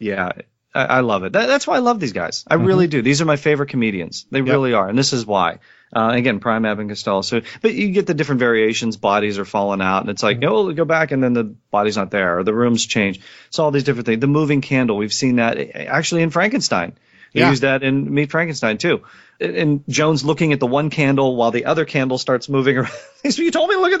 Yeah, I, I love it. That, that's why I love these guys. I really do. These are my favorite comedians. They really are, and this is why. Uh, again, Prime Abbott and Costello. So, but you get the different variations. Bodies are falling out, and it's like, oh, go back, and then the body's not there, or the rooms change. So all these different things. The moving candle. We've seen that eh, actually in Frankenstein. They Yeah. used that in Meet Frankenstein too. And- Jones looking at the one candle while the other candle starts moving around. You told me to look at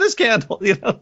this candle. You know,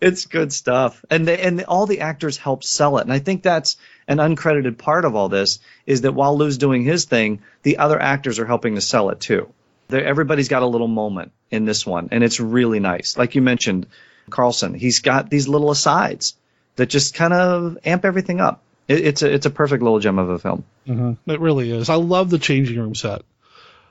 it's good stuff. And they, and all the actors help sell it. And I think that's an uncredited part of all this is that while Lou's doing his thing, the other actors are helping to sell it too. They're, everybody's got a little moment in this one, and it's really nice. Like you mentioned, Carlson, he's got these little asides that just kind of amp everything up. It, it's a it's a perfect little gem of a film. hmm It really is. I love the changing room set.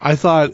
I thought,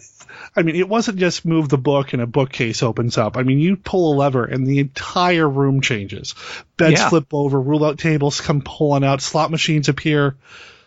I mean, it wasn't just move the book and a bookcase opens up. I mean, you pull a lever and the entire room changes. Beds Yeah. flip over, rule out tables come pulling out, slot machines appear.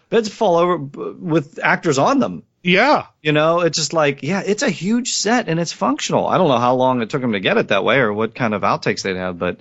Beds fall over with actors on them. Yeah. You know, it's just like, yeah, it's a huge set and it's functional. I don't know how long it took them to get it that way or what kind of outtakes they'd have, but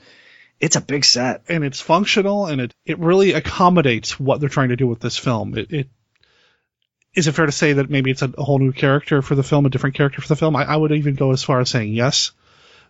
it's a big set. and it's functional and it, it really accommodates what they're trying to do with this film. It, it is it fair to say that maybe it's a, whole new character for the film, a different character for the film? I, I would even go as far as saying yes,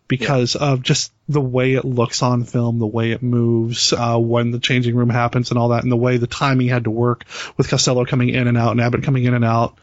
because of just the way it looks on film, the way it moves, uh, when the changing room happens and all that, and the way the timing had to work with Costello coming in and out and Abbott coming in and out.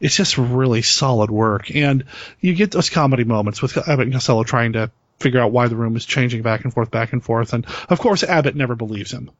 It's just really solid work. And you get those comedy moments with Abbott and Costello trying to figure out why the room is changing back and forth, back and forth. And of course, Abbott never believes him.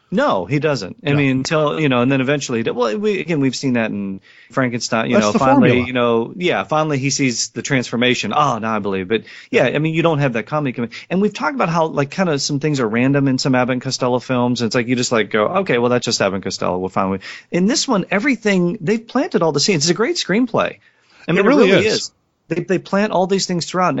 No, he doesn't. I mean, until you know, and then eventually, well, we, again, we've seen that in Frankenstein. You That's know, finally, formula. you know, yeah, finally he sees the transformation. Oh, now I believe. But yeah, I mean, you don't have that comedy coming. And we've talked about how like kind of some things are random in some Abbott and Costello films. And it's like you just like go, okay, well, that's just Abbott and Costello. We'll find. a. In this one, everything they've planted all the scenes. It's a great screenplay. I mean, It really is. is. They, they plant all these things throughout, and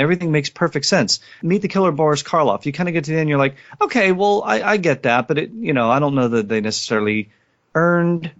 everything makes perfect sense. Meet the killer Boris Karloff. You kind of get to the end, you're like, okay, well, I, I get that, but it, you know, I don't know that they necessarily earned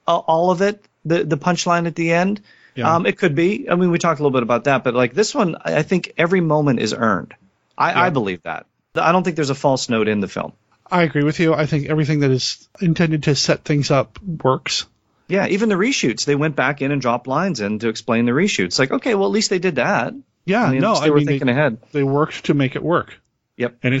all of it. The the punchline at the end. Yeah. Um, it could be. I mean, we talked a little bit about that, but like this one, I I think every moment is earned. I, I believe that. I don't think there's a false note in the film. I agree with you. I think everything that is intended to set things up works. Yeah, even the reshoots, they went back in and dropped lines in to explain the reshoots. Like, okay, well, at least they did that. Yeah, I mean, no, they I were mean, thinking they, ahead. They worked to make it work. Yep. And it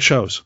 shows.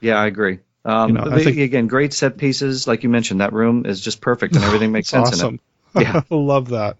Yeah, I agree. Um, You know, I think- again, great set pieces, like you mentioned. That room is just perfect, and everything makes sense awesome. in it. Yeah. I love that.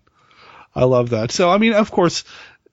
I love that. So, I mean, of course,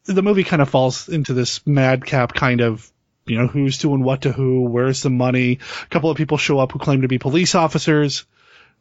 the movie kind of falls into this madcap kind of, you know, who's doing what to who, where's the money. A couple of people show up who claim to be police officers.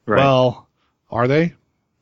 Right. Well, are they?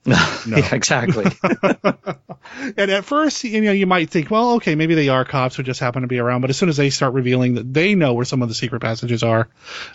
No. yeah, exactly. and at first, you know, you might think, well, okay, maybe they are cops who just happen to be around. But as soon as they start revealing that they know where some of the secret passages are,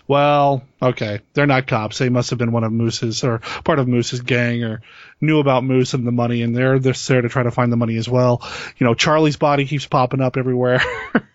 well, okay, they're not cops. They must have been one of Moose's or part of Moose's gang or knew about Moose and the money, and they're they're there to try to find the money as well. You know, Charlie's body keeps popping up everywhere.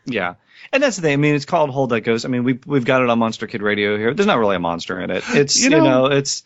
yeah. And that's the thing. I mean, it's called Hold That Ghost. I mean, we've we've got it on Monster Kid Radio here. There's not really a monster in it. It's you You know, know- it's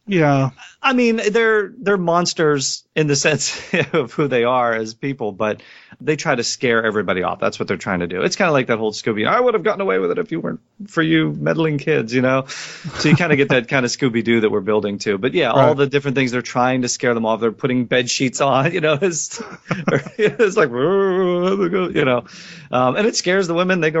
yeah. I mean, they're they're monsters in the sense of who they are as people, but they try to scare everybody off. That's what they're trying to do. It's kind of like that whole Scooby. I would have gotten away with it if you weren't for you meddling kids, you know. So you kind of get that kind of Scooby Doo that we're building to. But yeah, all the different things they're trying to scare them off. They're putting bed sheets on, you know. It's it's like you know, um, and it scares the women. They go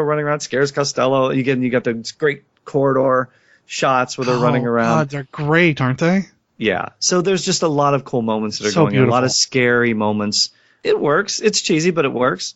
running around. Scares Costello. You get you got the great corridor shots where they're running Oh, around. God, they're great, aren't they? Yeah. So there's just a lot of cool moments that are So going on, a lot of scary moments. It works. It's cheesy, but it works.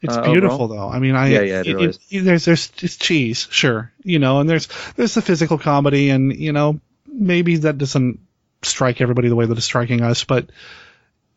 It's Uh, beautiful overall. though. I mean, I Yeah, yeah, it really is. there's there's it's cheese, sure, you know, and there's there's the physical comedy, and you know, maybe that doesn't strike everybody the way that it's striking us, but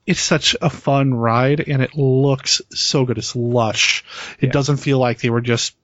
it's such a fun ride, and it looks so good. It's lush. It doesn't feel like they were just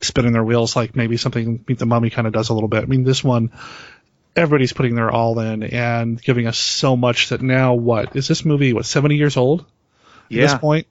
spinning their wheels like maybe something Meet the Mummy kind of does a little bit. I mean, this one. Everybody's putting their all in and giving us so much that now what is this movie? What seventy years old? At this point,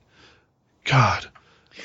God,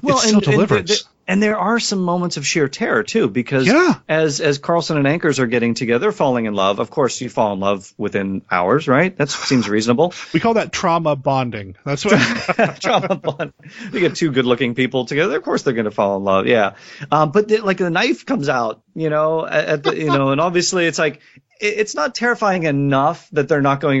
Well, it still and, and, delivers. the- and there are some moments of sheer terror too, because Yeah. as as Carlson and Ankers are getting together, falling in love. Of course, you fall in love within hours, right? That seems reasonable. We call that trauma bonding. That's what. Trauma bond. You get two good-looking people together. Of course, they're going to fall in love. Yeah, um, but the, like the knife comes out, you know, at, the, you know, and obviously it's like it, it's not terrifying enough that they're not going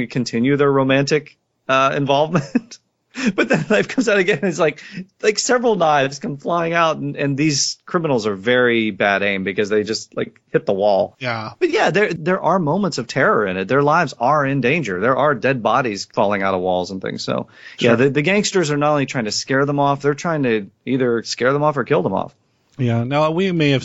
to continue their romantic uh, involvement. But then the knife comes out again. And it's like like several knives come flying out, and, and these criminals are very bad aim because they just like hit the wall. yeah. But yeah, there there are moments of terror in it. Their lives are in danger. There are dead bodies falling out of walls and things. So yeah, the, the gangsters are not only trying to scare them off, they're trying to either scare them off or kill them off. Yeah. Now we may have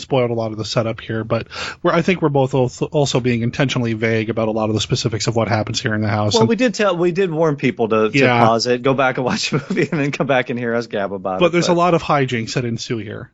spoiled a lot of the setup here, but we're, I think we're both also being intentionally vague about a lot of the specifics of what happens here in the house. Well, And- we did tell we did warn people to, to Yeah. pause it, go back and watch the movie, and then come back and hear us gab about it. but there's a lot of hijinks that ensue here,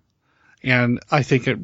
and I think it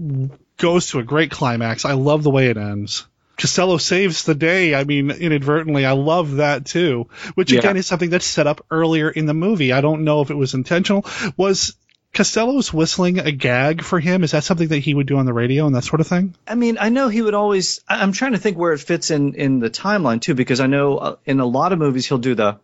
goes to a great climax. I love the way it ends. Costello saves the day. I mean, inadvertently, I love that too. Which Yeah. again is something that's set up earlier in the movie. I don't know if it was intentional. Was Costello's whistling a gag for him? Is that something that he would do on the radio and that sort of thing? I mean, I know he would always. I'm trying to think where it fits in in the timeline too, because I know uh, in a lot of movies he'll do the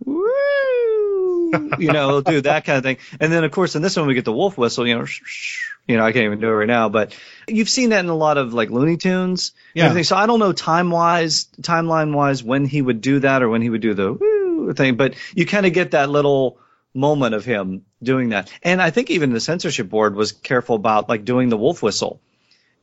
you know, he'll do that kind of thing, and then of course in this one we get the wolf whistle, you know, sh- sh- you know, I can't even do it right now, but you've seen that in a lot of like Looney Tunes, Yeah. So I don't know time wise, timeline wise, when he would do that or when he would do the woo thing, but you kind of get that little moment of him doing that, and I think even the censorship board was careful about like doing the wolf whistle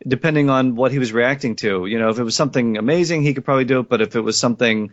depending on what he was reacting to. You know, if it was something amazing, he could probably do it. But if it was something,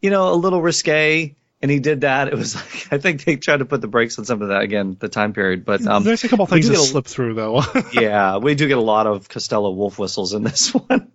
you know, a little risque, and he did that, it was like I think they tried to put the brakes on some of that again, the time period. But um, There's a couple things that a- slip through though. yeah, we do get a lot of Costello wolf whistles in this one.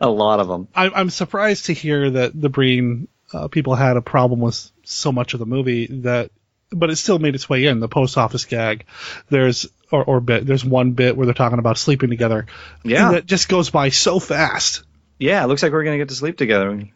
a lot of them. I, I'm surprised to hear that the Breen uh, people had a problem with so much of the movie that, but it still made its way in the post office gag. There's or, or bit. There's one bit where they're talking about sleeping together. Yeah. that just goes by so fast. Yeah, it looks like we're gonna get to sleep together.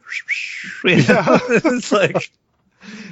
Yeah, it's like,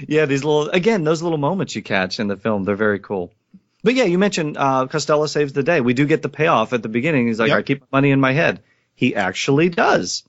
yeah, these little again, those little moments you catch in the film, they're very cool. But yeah, you mentioned uh, Costello saves the day. We do get the payoff at the beginning. He's like, Yep. I keep money in my head. He actually does.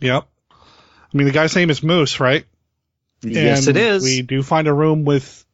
Yep. I mean, the guy's name is Moose, right? Yes, And it is. We do find a room with.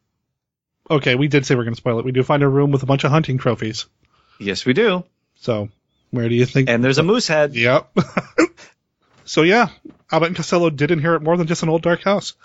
Okay, we did say we're going to spoil it. We do find a room with a bunch of hunting trophies. Yes, we do. So, where do you think? And there's a moose head. Yep. so yeah, Abbott and Costello did inherit more than just an old dark house.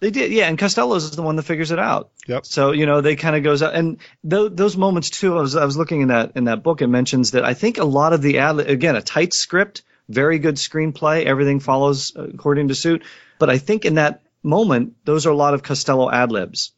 They did, yeah. And Costello's is the one that figures it out. Yep. So you know, they kind of goes out, and th- those moments too. I was I was looking in that in that book. It mentions that I think a lot of the ad again a tight script, very good screenplay. Everything follows according to suit. But I think in that moment, those are a lot of Costello ad libs,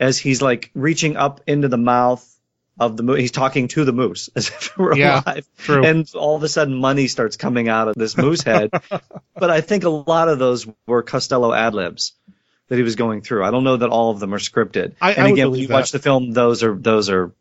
as he's like reaching up into the mouth of the moose. He's talking to the moose as if it were Yeah, alive. true. And all of a sudden, money starts coming out of this moose head. but I think a lot of those were Costello ad libs that he was going through. I don't know that all of them are scripted. I- and I again, when you watch the film, those are those are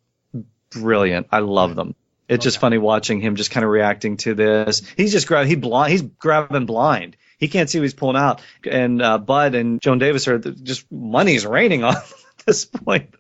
brilliant. I love them. It's just funny watching him just kind of reacting to this. He's just grab he blind. He's grabbing blind. He can't see what he's pulling out. And uh, Bud and Joan Davis are just money's raining on them at this point.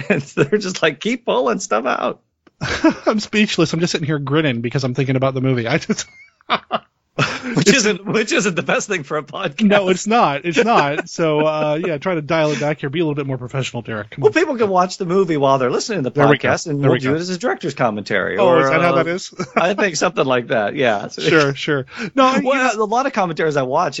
and they're just like keep pulling stuff out. I'm speechless. I'm just sitting here grinning because I'm thinking about the movie. I just which isn't which isn't the best thing for a podcast. no, it's not. It's not. So uh, yeah, try to dial it back here. Be a little bit more professional, Derek. Come Well, on. people can watch the movie while they're listening to the There we podcast, and we'll we do it as a director's commentary. Oh, or, is that how uh, that is? I think something like that. Yeah. sure, sure. No, well, a lot of commentaries I watch,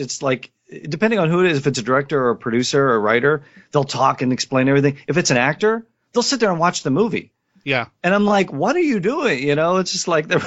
it's like depending on who it is, if it's a director or a producer or a writer, they'll talk and explain everything. If it's an actor, they'll sit there and watch the movie, yeah. and I'm like, "What are you doing?" You know, it's just like they're,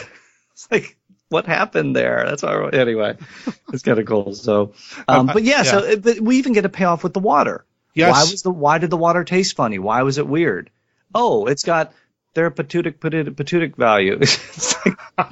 it's like. What happened there? That's why. I- Anyway, it's kind of cool. So, um, but yeah, so but we even get a payoff with the water. Yes. Why was the Why did the water taste funny? Why was it weird? Oh, it's got therapeutic therapeutic value. it's like,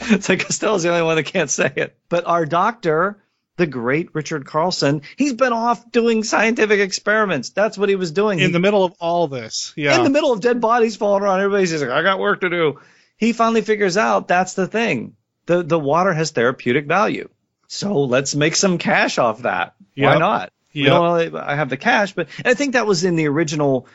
it's like Costello's the only one that can't say it. But our doctor, the great Richard Carlson, he's been off doing scientific experiments. That's what he was doing. In He- the middle of all this, yeah. in the middle of dead bodies falling around. Everybody's just like, I got work to do. He finally figures out that's the thing. The the water has therapeutic value. So let's make some cash off that. Why Yep. not? We Yep. really, I have the cash, but I think that was in the original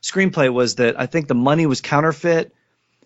screenplay was that I think the money was counterfeit.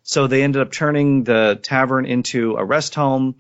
So they ended up turning the tavern into a rest home.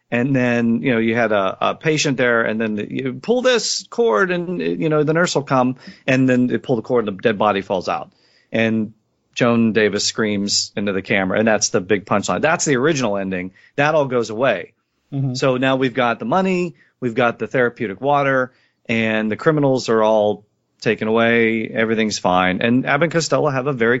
And then, you know, you had a, a patient there and then you pull this cord and, you know, the nurse will come and then they pull the cord and the dead body falls out. And Joan Davis screams into the camera, and that's the big punchline. That's the original ending. That all goes away. Mhm. So now we've got the money, we've got the therapeutic water, and the criminals are all taken away. Everything's fine. And Abbott and Costello have a very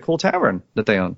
cool tavern that they own.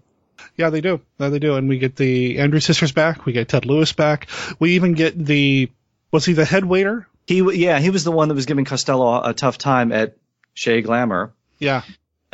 Yeah, they do. Yeah, they do. And we get the Andrews Sisters back. We get Ted Lewis back. We even get the was he the head waiter? He, yeah, he was the one that was giving Costello a tough time at Chez Glamour. Yeah.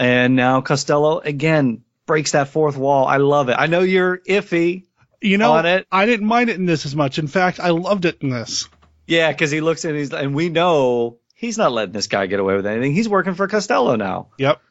And now Costello again breaks that fourth wall. I love it. I know you're iffy. You know, On it. I didn't mind it in this as much. In fact, I loved it in this. Yeah, because he looks and he's and we know he's not letting this guy get away with anything. He's working for Costello now, Yep.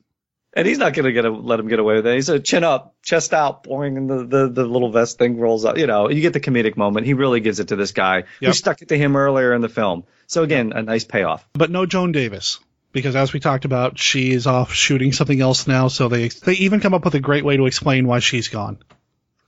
and he's not gonna get a, let him get away with it. He's a chin up, chest out, boing, and the, the the little vest thing rolls up. You know, you get the comedic moment. He really gives it to this guy who Yep. stuck it to him earlier in the film. So again, a nice payoff. But no Joan Davis. Because as we talked about, she is off shooting something else now, so they they even come up with a great way to explain why she's gone.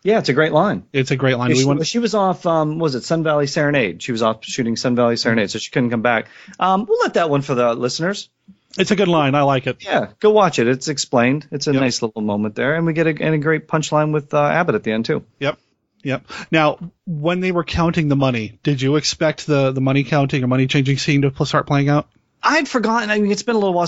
Yeah, it's a great line. It's a great line. Yeah, she, want she was off. Um, was it Sun Valley Serenade? She was off shooting Sun Valley Serenade, so she couldn't come back. Um, we'll let that one for the listeners. It's a good line. I like it. Yeah, go watch it. It's explained. It's a nice little moment there, and we get a, and a great punchline with uh, Abbott at the end too. Yep. Yep. Now, when they were counting the money, did you expect the, the money counting or money changing scene to start playing out? I'd forgotten. I mean, it's been a little while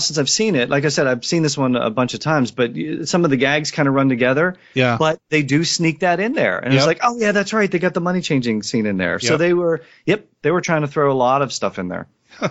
since I've seen it. Like I said, I've seen this one a bunch of times, but some of the gags kind of run together. Yeah. But they do sneak that in there, and it's like, oh yeah, that's right. They got the money changing scene in there. So they were, yep, they were trying to throw a lot of stuff in there. I'm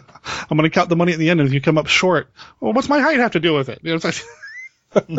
going to count the money at the end, and if you come up short, well, what's my height have to do with it? You know, it's like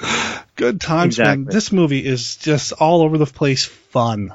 good times, man. This movie is just all over the place fun.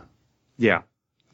Yeah.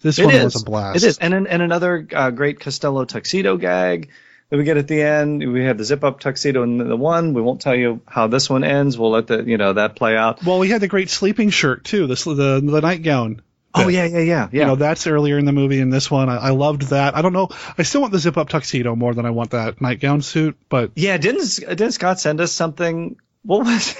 This It one is. was a blast. It is, and an, and another uh, great Costello tuxedo gag that we get at the end. We have the zip up tuxedo in the one. We won't tell you how this one ends. We'll let the you know that play out. Well, we had the great sleeping shirt too, the sl- the the nightgown. Oh yeah, yeah, yeah, yeah. You know, that's earlier in the movie. In this one, I, I loved that. I don't know. I still want the zip up tuxedo more than I want that nightgown suit, but yeah, didn't didn't Scott send us something? What was?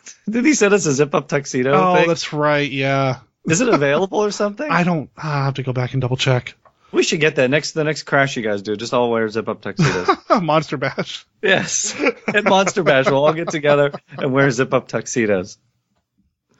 Did he send us a zip up tuxedo? oh, thing? that's right. Yeah. Is it available or something? I don't. I have to go back and double check. we should get that next the next crash you guys do. Just all wear zip up tuxedos. Monster Bash. yes, at Monster Bash we'll all get together and wear zip up tuxedos.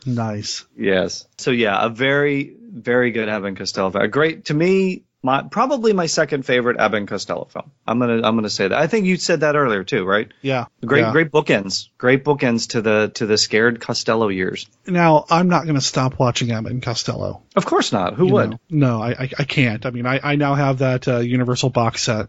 Nice. Yes. So yeah, a very, very good and Costello. A great to me, my probably my second favorite Abbott and Costello film. I'm gonna I'm gonna say that. I think you said that earlier too, right? Yeah. Great, yeah. great bookends. Great bookends to the to the scared Costello years. Now I'm not going to stop watching Abbott and Costello. Of course not. Who you would? know. No, I, I I can't. I mean, I I now have that uh, Universal box set.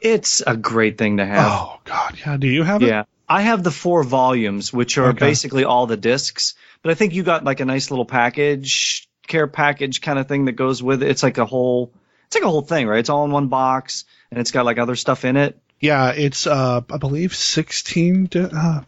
It's a great thing to have. Oh God, yeah. Do you have it? Yeah. I have the four volumes, which are Okay. basically all the discs. But I think you got like a nice little package, care package kind of thing that goes with it. It's like a whole, it's like a whole thing, right? It's all in one box, and it's got like other stuff in it. Yeah, it's uh, I believe sixteen. Di- uh,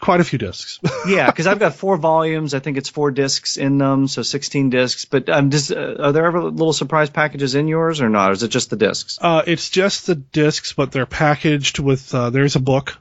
quite a few discs. yeah, because I've got four volumes. I think it's four discs in them, so 16 discs. But um, just, uh, are there ever little surprise packages in yours or not? Or is it just the discs? uh, it's just the discs, but they're packaged with. Uh, there's a book,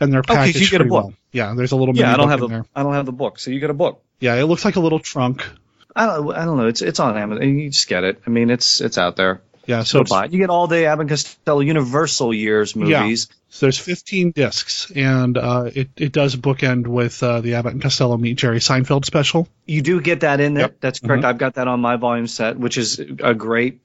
and they're Okay, so packaged you get a book. well. Yeah, there's a little. Yeah, I don't have the there. I don't have the book, so you get a book. Yeah, it looks like a little trunk. I don't, I don't know. It's it's on Amazon. You just get it. I mean, it's it's out there. Yeah, So buy it. You get all the Abbott and Costello Universal years movies. Yeah. So there's 15 discs, and uh, it it does bookend with uh, the Abbott and Costello meet Jerry Seinfeld special. You do get that in there. Yep. That's correct. Mhm. I've got that on my volume set, which is a great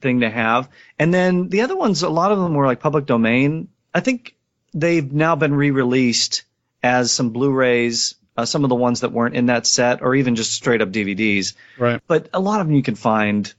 thing to have. And then the other ones, a lot of them were like public domain. I think they've now been re-released as some Blu-rays. Uh, some of the ones that weren't in that set, or even just straight up DVDs. Right. But a lot of them you can find.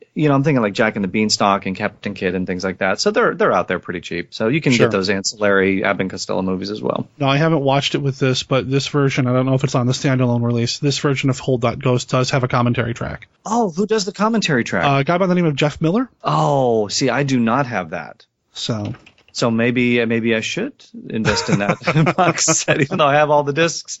You know, I'm thinking like Jack and the Beanstalk and Captain Kidd and things like that. So they're they're out there pretty cheap. So you can Sure. get those ancillary Abbott and Costello movies as well. Now I haven't watched it with this, but this version, I don't know if it's on the standalone release. This version of Hold That Ghost does have a commentary track. Oh, who does the commentary track? Uh, a guy by the name of Jeff Miller. oh, see, I do not have that. So So maybe maybe I should invest in that box set, even though I have all the discs.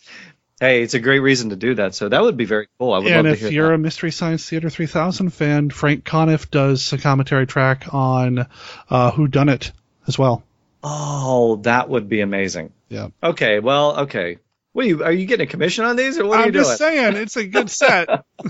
Hey, it's a great reason to do that. So that would be very cool. I would and love to hear And if you're that. a Mystery Science Theater 3000 fan, Frank Conniff does a commentary track on uh, Who Done It as well. Oh, that would be amazing. Yeah. Okay, well, okay. What are you, are you getting a commission on these, or what are I'm you doing? just saying, it's a good set.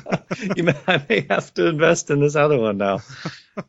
you may, I may have to invest in this other one now.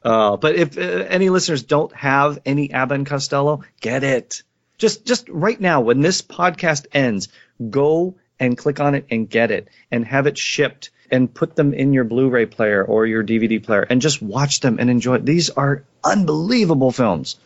Uh, but if uh, any listeners don't have any Abbott and Costello, get it. Just just right now, when this podcast ends, go and click on it and get it, and have it shipped, and put them in your Blu-ray player or your DVD player, and just watch them and enjoy. These are unbelievable films.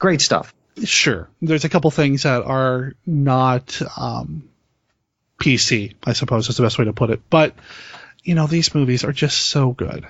Great stuff. Sure. There's a couple things that are not um, PC, I suppose is the best way to put it. But, you know, these movies are just so good.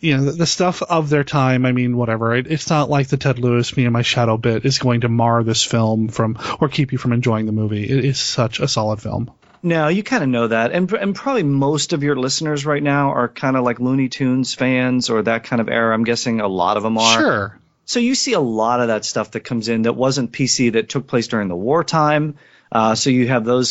You know, the, the stuff of their time, I mean, whatever. It, it's not like the Ted Lewis, Me and My Shadow bit is going to mar this film from, or keep you from enjoying the movie. It is such a solid film. No, you kind of know that, and and probably most of your listeners right now are kind of like Looney Tunes fans or that kind of era. I'm guessing a lot of them are. Sure. So you see a lot of that stuff that comes in that wasn't PC that took place during the wartime. Uh, so you have those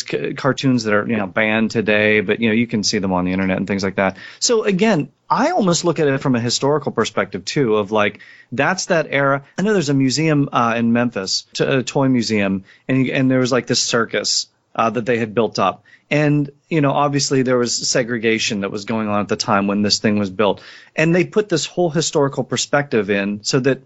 c- cartoons that are you know banned today, but you know you can see them on the internet and things like that. So again, I almost look at it from a historical perspective too, of like that's that era. I know there's a museum uh, in Memphis, t- a toy museum, and and there was like this circus uh, that they had built up. And, you know, obviously there was segregation that was going on at the time when this thing was built. And they put this whole historical perspective in so that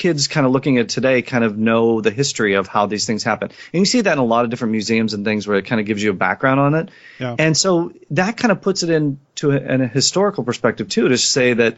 kids kind of looking at today kind of know the history of how these things happen. And you see that in a lot of different museums and things where it kind of gives you a background on it. Yeah. And so that kind of puts it into a, in a historical perspective too, to say that,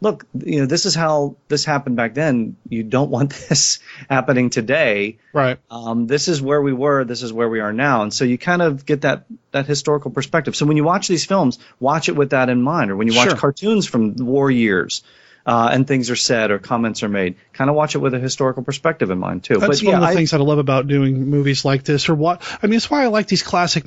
look, you know, this is how this happened back then. You don't want this happening today. Right. Um, this is where we were. This is where we are now. And so you kind of get that that historical perspective. So when you watch these films, watch it with that in mind. Or when you watch Sure. cartoons from war years. Uh, and things are said or comments are made. Kind of watch it with a historical perspective in mind too. That's but one yeah, of the I- things that I love about doing movies like this, or what I mean, it's why I like these classic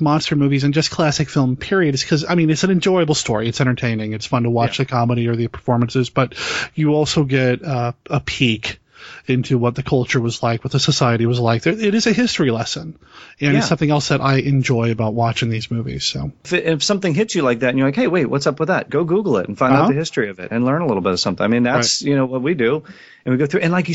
monster movies and just classic film. Period. Is because I mean, it's an enjoyable story. It's entertaining. It's fun to watch the comedy or the performances, but you also get uh, a peek into what the culture was like, what the society was like. There, it is a history lesson, and Yeah. it's something else that I enjoy about watching these movies. So if, it- if something hits you like that and you're like, hey, wait, what's up with that? Go Google it and find Uh-huh. out the history of it and learn a little bit of something. I mean, that's you know what we do, and we go through. And like you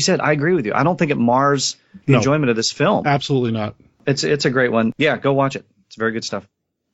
said, I agree with you. I don't think it mars the No. enjoyment of this film. absolutely not. It's it's a great one. Yeah, go watch it. It's very good stuff.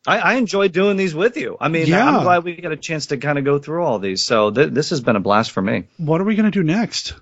I, I enjoy doing these with you. I mean, Yeah. I'm glad we got a chance to kind of go through all these. So th- this has been a blast for me. What are we going to do next?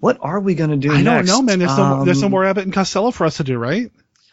What are we going to do I don't know, man. There's no, there's no Um, more Abbott and Costello for us to do, right?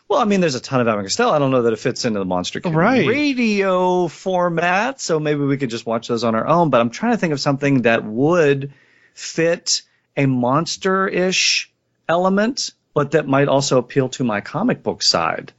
Well, I mean, there's a ton of Abbott and Costello. I don't know that it fits into the Monster Kid Right. radio format, so maybe we could just watch those on our own. But I'm trying to think of something that would fit a monster-ish element, but that might also appeal to my comic book side.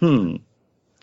Hmm.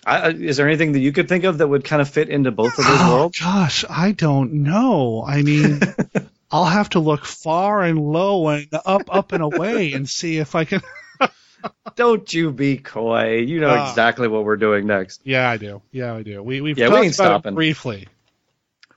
I, I- is there anything that you could think of that would kind of fit into both of those Oh, worlds? gosh, I don't know. I mean, I'll have to look far and low and up, up and away and see if I can. Don't you be coy. You know Ah. exactly what we're doing next. Yeah, I do. Yeah, I do. We we've Yeah, we talked ain't about stopping. it briefly.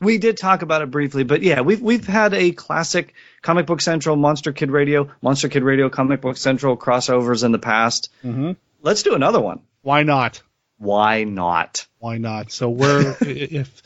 We did talk about it briefly, but yeah, we've we've had a classic Comic Book Central, Monster Kid Radio, Monster Kid Radio, Comic Book Central crossovers in the past. Mm-hmm. Let's do another one. Why not? Why not? Why not? So we're if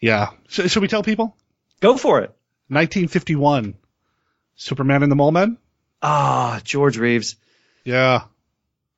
yeah. Sh- should we tell people? Go for it. 1951. Superman and the Mole Men. Ah, George Reeves. Yeah.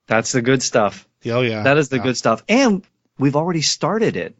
That's the good stuff. Oh yeah. That is the Yeah. good stuff. And we've already started it.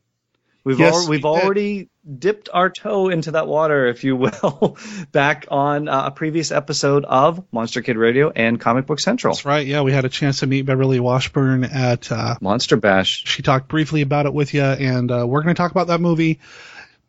We've Yes, al- we've we already dipped our toe into that water, if you will, back on uh, a previous episode of Monster Kid Radio and Comic Book Central. That's right. Yeah, we had a chance to meet Beverly Washburn at uh, Monster Bash. She talked briefly about it with you, and uh, we're going to talk about that movie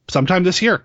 sometime this year.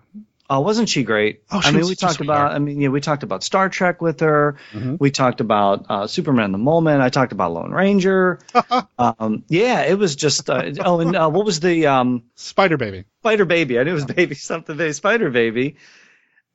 Oh, wasn't she great? Oh, she I mean, we talked about. I mean, yeah, we talked about Star Trek with her. Mm-hmm. We talked about uh, Superman the Man. I talked about Lone Ranger. um, yeah, it was just. Uh, oh, and uh, what was the um, Spider Baby? Spider Baby. I knew it was Baby something. Baby Spider Baby.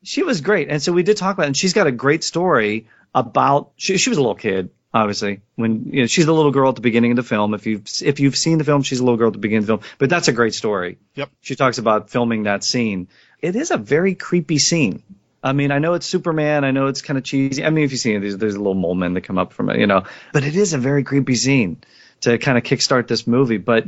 She was great, and so we did talk about. it, And she's got a great story about. She, she was a little kid, obviously. When you know, she's the little girl at the beginning of the film. If you've if you've seen the film, she's a little girl at the beginning of the film. But that's a great story. Yep. She talks about filming that scene. It is a very creepy scene. I mean, I know it's Superman. I know it's kind of cheesy. I mean, if you see it, there's, there's little mole men that come up from it, you know. But it is a very creepy scene to kind of kickstart this movie. But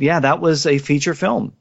yeah, that was a feature film.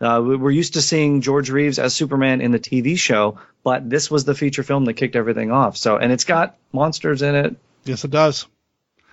Uh, we- we're used to seeing George Reeves as Superman in the TV show, but this was the feature film that kicked everything off. So, and it's got monsters in it. Yes, it does.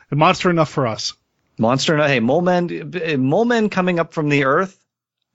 And monster enough for us. Monster, hey, mole men, uh, mole men coming up from the earth.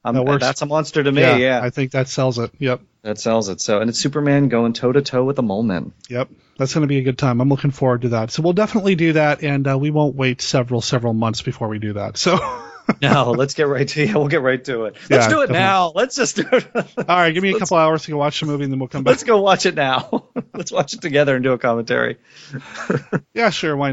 Um, That works. That's a monster to me. Yeah, I think that sells it. Yep. that sells it. So, and it's Superman going toe to toe with the mole men. Yep. That's going to be a good time. I'm looking forward to that. So we'll definitely do that, and uh, we won't wait several, several months before we do that. So, No, let's get right to yeah, we'll get right to it. Let's Yeah, do it definitely. now. Let's just do it. All right, give me a couple hours to go watch the movie, and then we'll come back. Let's go watch it now. let's watch it together and do a commentary. Yeah, sure. Why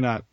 not?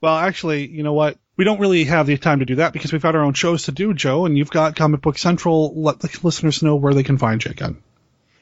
well, actually, you know what? We don't really have the time to do that because we've got our own shows to do, Joe, and you've got Comic Book Central. Let the listeners know where they can find you again.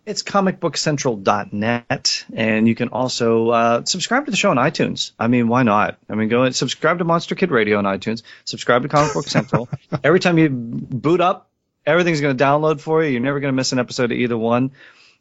It's comicbookcentral.net, and you can also uh, subscribe to the show on iTunes. I mean, why not? I mean, go and subscribe to Monster Kid Radio on iTunes. Subscribe to Comic Book Central. Every time you boot up, everything's going to download for you. You're never going to miss an episode of either one.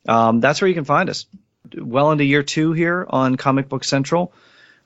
Um, that's where you can find us. Well into year two here on Comic Book Central.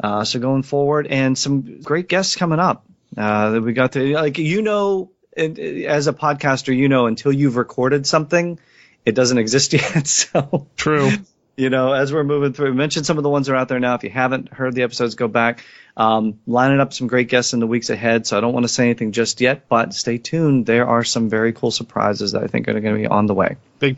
Uh, so going forward, and some great guests coming up. Uh, that we got to like you know, and, uh, as a podcaster, you know, until you've recorded something, it doesn't exist yet. So True. you know, as we're moving through, mention some of the ones that are out there now. If you haven't heard the episodes, go back. Um, lining up some great guests in the weeks ahead. So I don't want to say anything just yet, but stay tuned. There are some very cool surprises that I think are going to be on the way. Big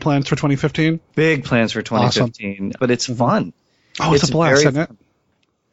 plans for 2015. Big plans for 2015, but it's fun. Oh, it's, a blast, isn't it?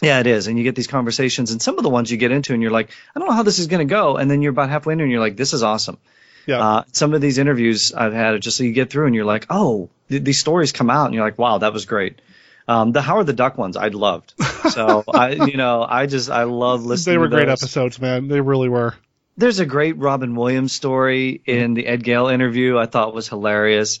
Yeah, it is. And you get these conversations, and some of the ones you get into, and you're like, I don't know how this is going to go. And then you're about halfway in, and you're like, this is awesome. Yeah. Uh, some of these interviews I've had, just so you get through, and you're like, oh, th- these stories come out, and you're like, wow, that was great. Um, the Howard the Duck ones I loved. So I, you know, I just I love listening. They were to great episodes, man. They really were. There's a great Robin Williams story in the Ed Gale interview. I thought was hilarious.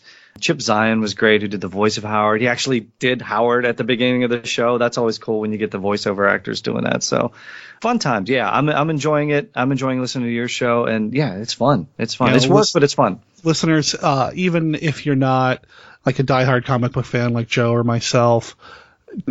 Chip Zien was great, who did the voice of Howard. He actually did Howard at the beginning of the show. That's always cool when you get the voiceover actors doing that. So, fun times. Yeah, I'm I'm enjoying it. I'm enjoying listening to your show, and yeah, it's fun. It's fun. Yeah, it's work, but it's fun. listeners, uh, even if you're not like a diehard comic book fan like Joe or myself,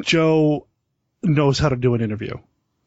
Joe knows how to do an interview.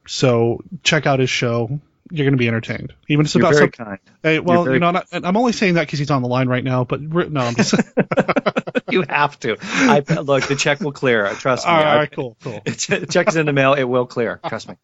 So check out his show. You're going to be entertained. Even if it's You're about very some- kind. Hey, well, you know, not, and I'm only saying that because he's on the line right now. But no, I'm just. you have to. I look. The check will clear. Uh, trust me. All I- cool, cool. Check is in the mail. It will clear. Trust me.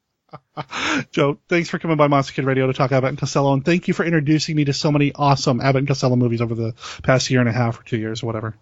Joe, thanks for coming by Monster Kid Radio to talk Abbott and Costello, and thank you for introducing me to so many awesome Abbott and Costello movies over the past year and a half or two years or whatever.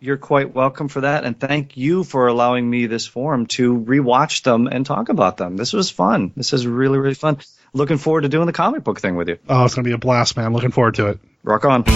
You're quite welcome for that, and thank you for allowing me this forum to rewatch them and talk about them. This was fun. This is really, really fun. Looking forward to doing the comic book thing with you. Oh, it's going to be a blast, man. Looking forward to it. Rock on. What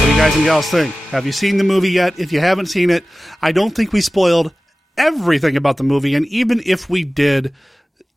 do you guys and gals think? Have you seen the movie yet? If you haven't seen it, I don't think we spoiled everything about the movie, and even if we did,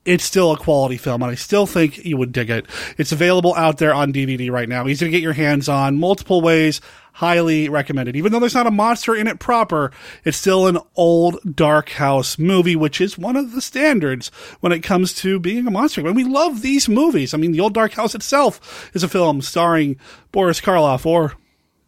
it's still a quality film, and I still think you would dig it. It's available out there on DVD right now. Easy to get your hands on, multiple ways. Highly recommended. Even though there's not a monster in it proper, it's still an old dark house movie, which is one of the standards when it comes to being a monster. And we love these movies. I mean, the old dark house itself is a film starring Boris Karloff or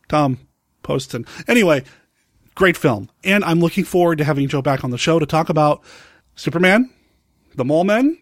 Tom Poston. Anyway, great film. And I'm looking forward to having Joe back on the show to talk about Superman, The Mole Men,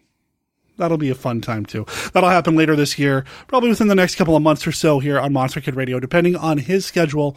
That'll be a fun time too. That'll happen later this year, probably within the next couple of months or so here on Monster Kid Radio, depending on his schedule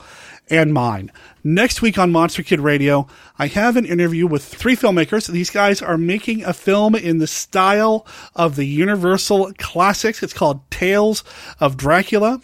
and mine. Next week on Monster Kid Radio, I have an interview with three filmmakers. These guys are making a film in the style of the Universal classics. It's called Tales of Dracula.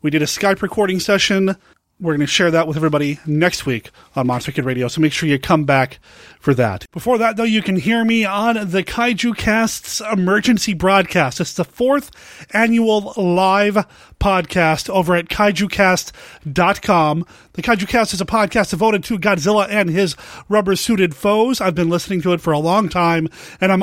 We did a Skype recording session we're going to share that with everybody next week on Monster Kid Radio, so make sure you come back for that. Before that, though, you can hear me on the Kaiju Cast's emergency broadcast. It's the fourth annual live podcast over at kaijucast.com. The Kaiju Cast is a podcast devoted to Godzilla and his rubber suited foes. I've been listening to it for a long time, and I'm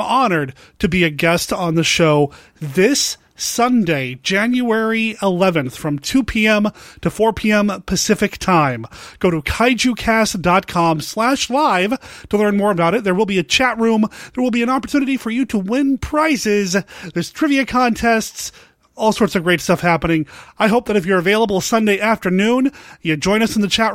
honored to be a guest on the show this Sunday, January 11th from 2 p.m. to 4 p.m. Pacific time. Go to kaijucast.com slash live to learn more about it. There will be a chat room. There will be an opportunity for you to win prizes. There's trivia contests, all sorts of great stuff happening. I hope that if you're available Sunday afternoon, you join us in the chat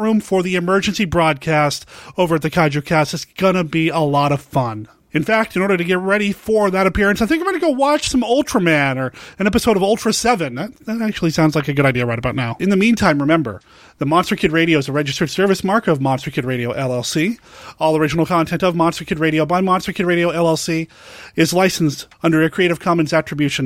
room for the emergency broadcast over at the Kaiju Cast. It's gonna be a lot of fun. In fact, in order to get ready for that appearance, I think I'm going to go watch some Ultraman or an episode of Ultra 7. That, that actually sounds like a good idea right about now. In the meantime, remember, the Monster Kid Radio is a registered service mark of Monster Kid Radio LLC. All original content of Monster Kid Radio by Monster Kid Radio LLC is licensed under a Creative Commons Attribution,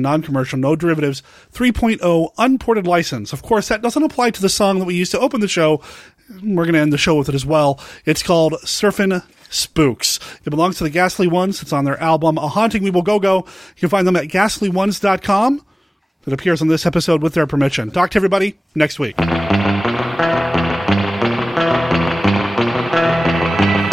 Non-Commercial, No Derivatives 3.0 Unported License. Of course, that doesn't apply to the song that we used to open the show. We're going to end the show with it as well. It's called Surfin' Spooks. It belongs to the Ghastly Ones. It's on their album A Haunting We Will Go Go. You can find them at ghastlyones.com. It appears on this episode with their permission. Talk to everybody next week.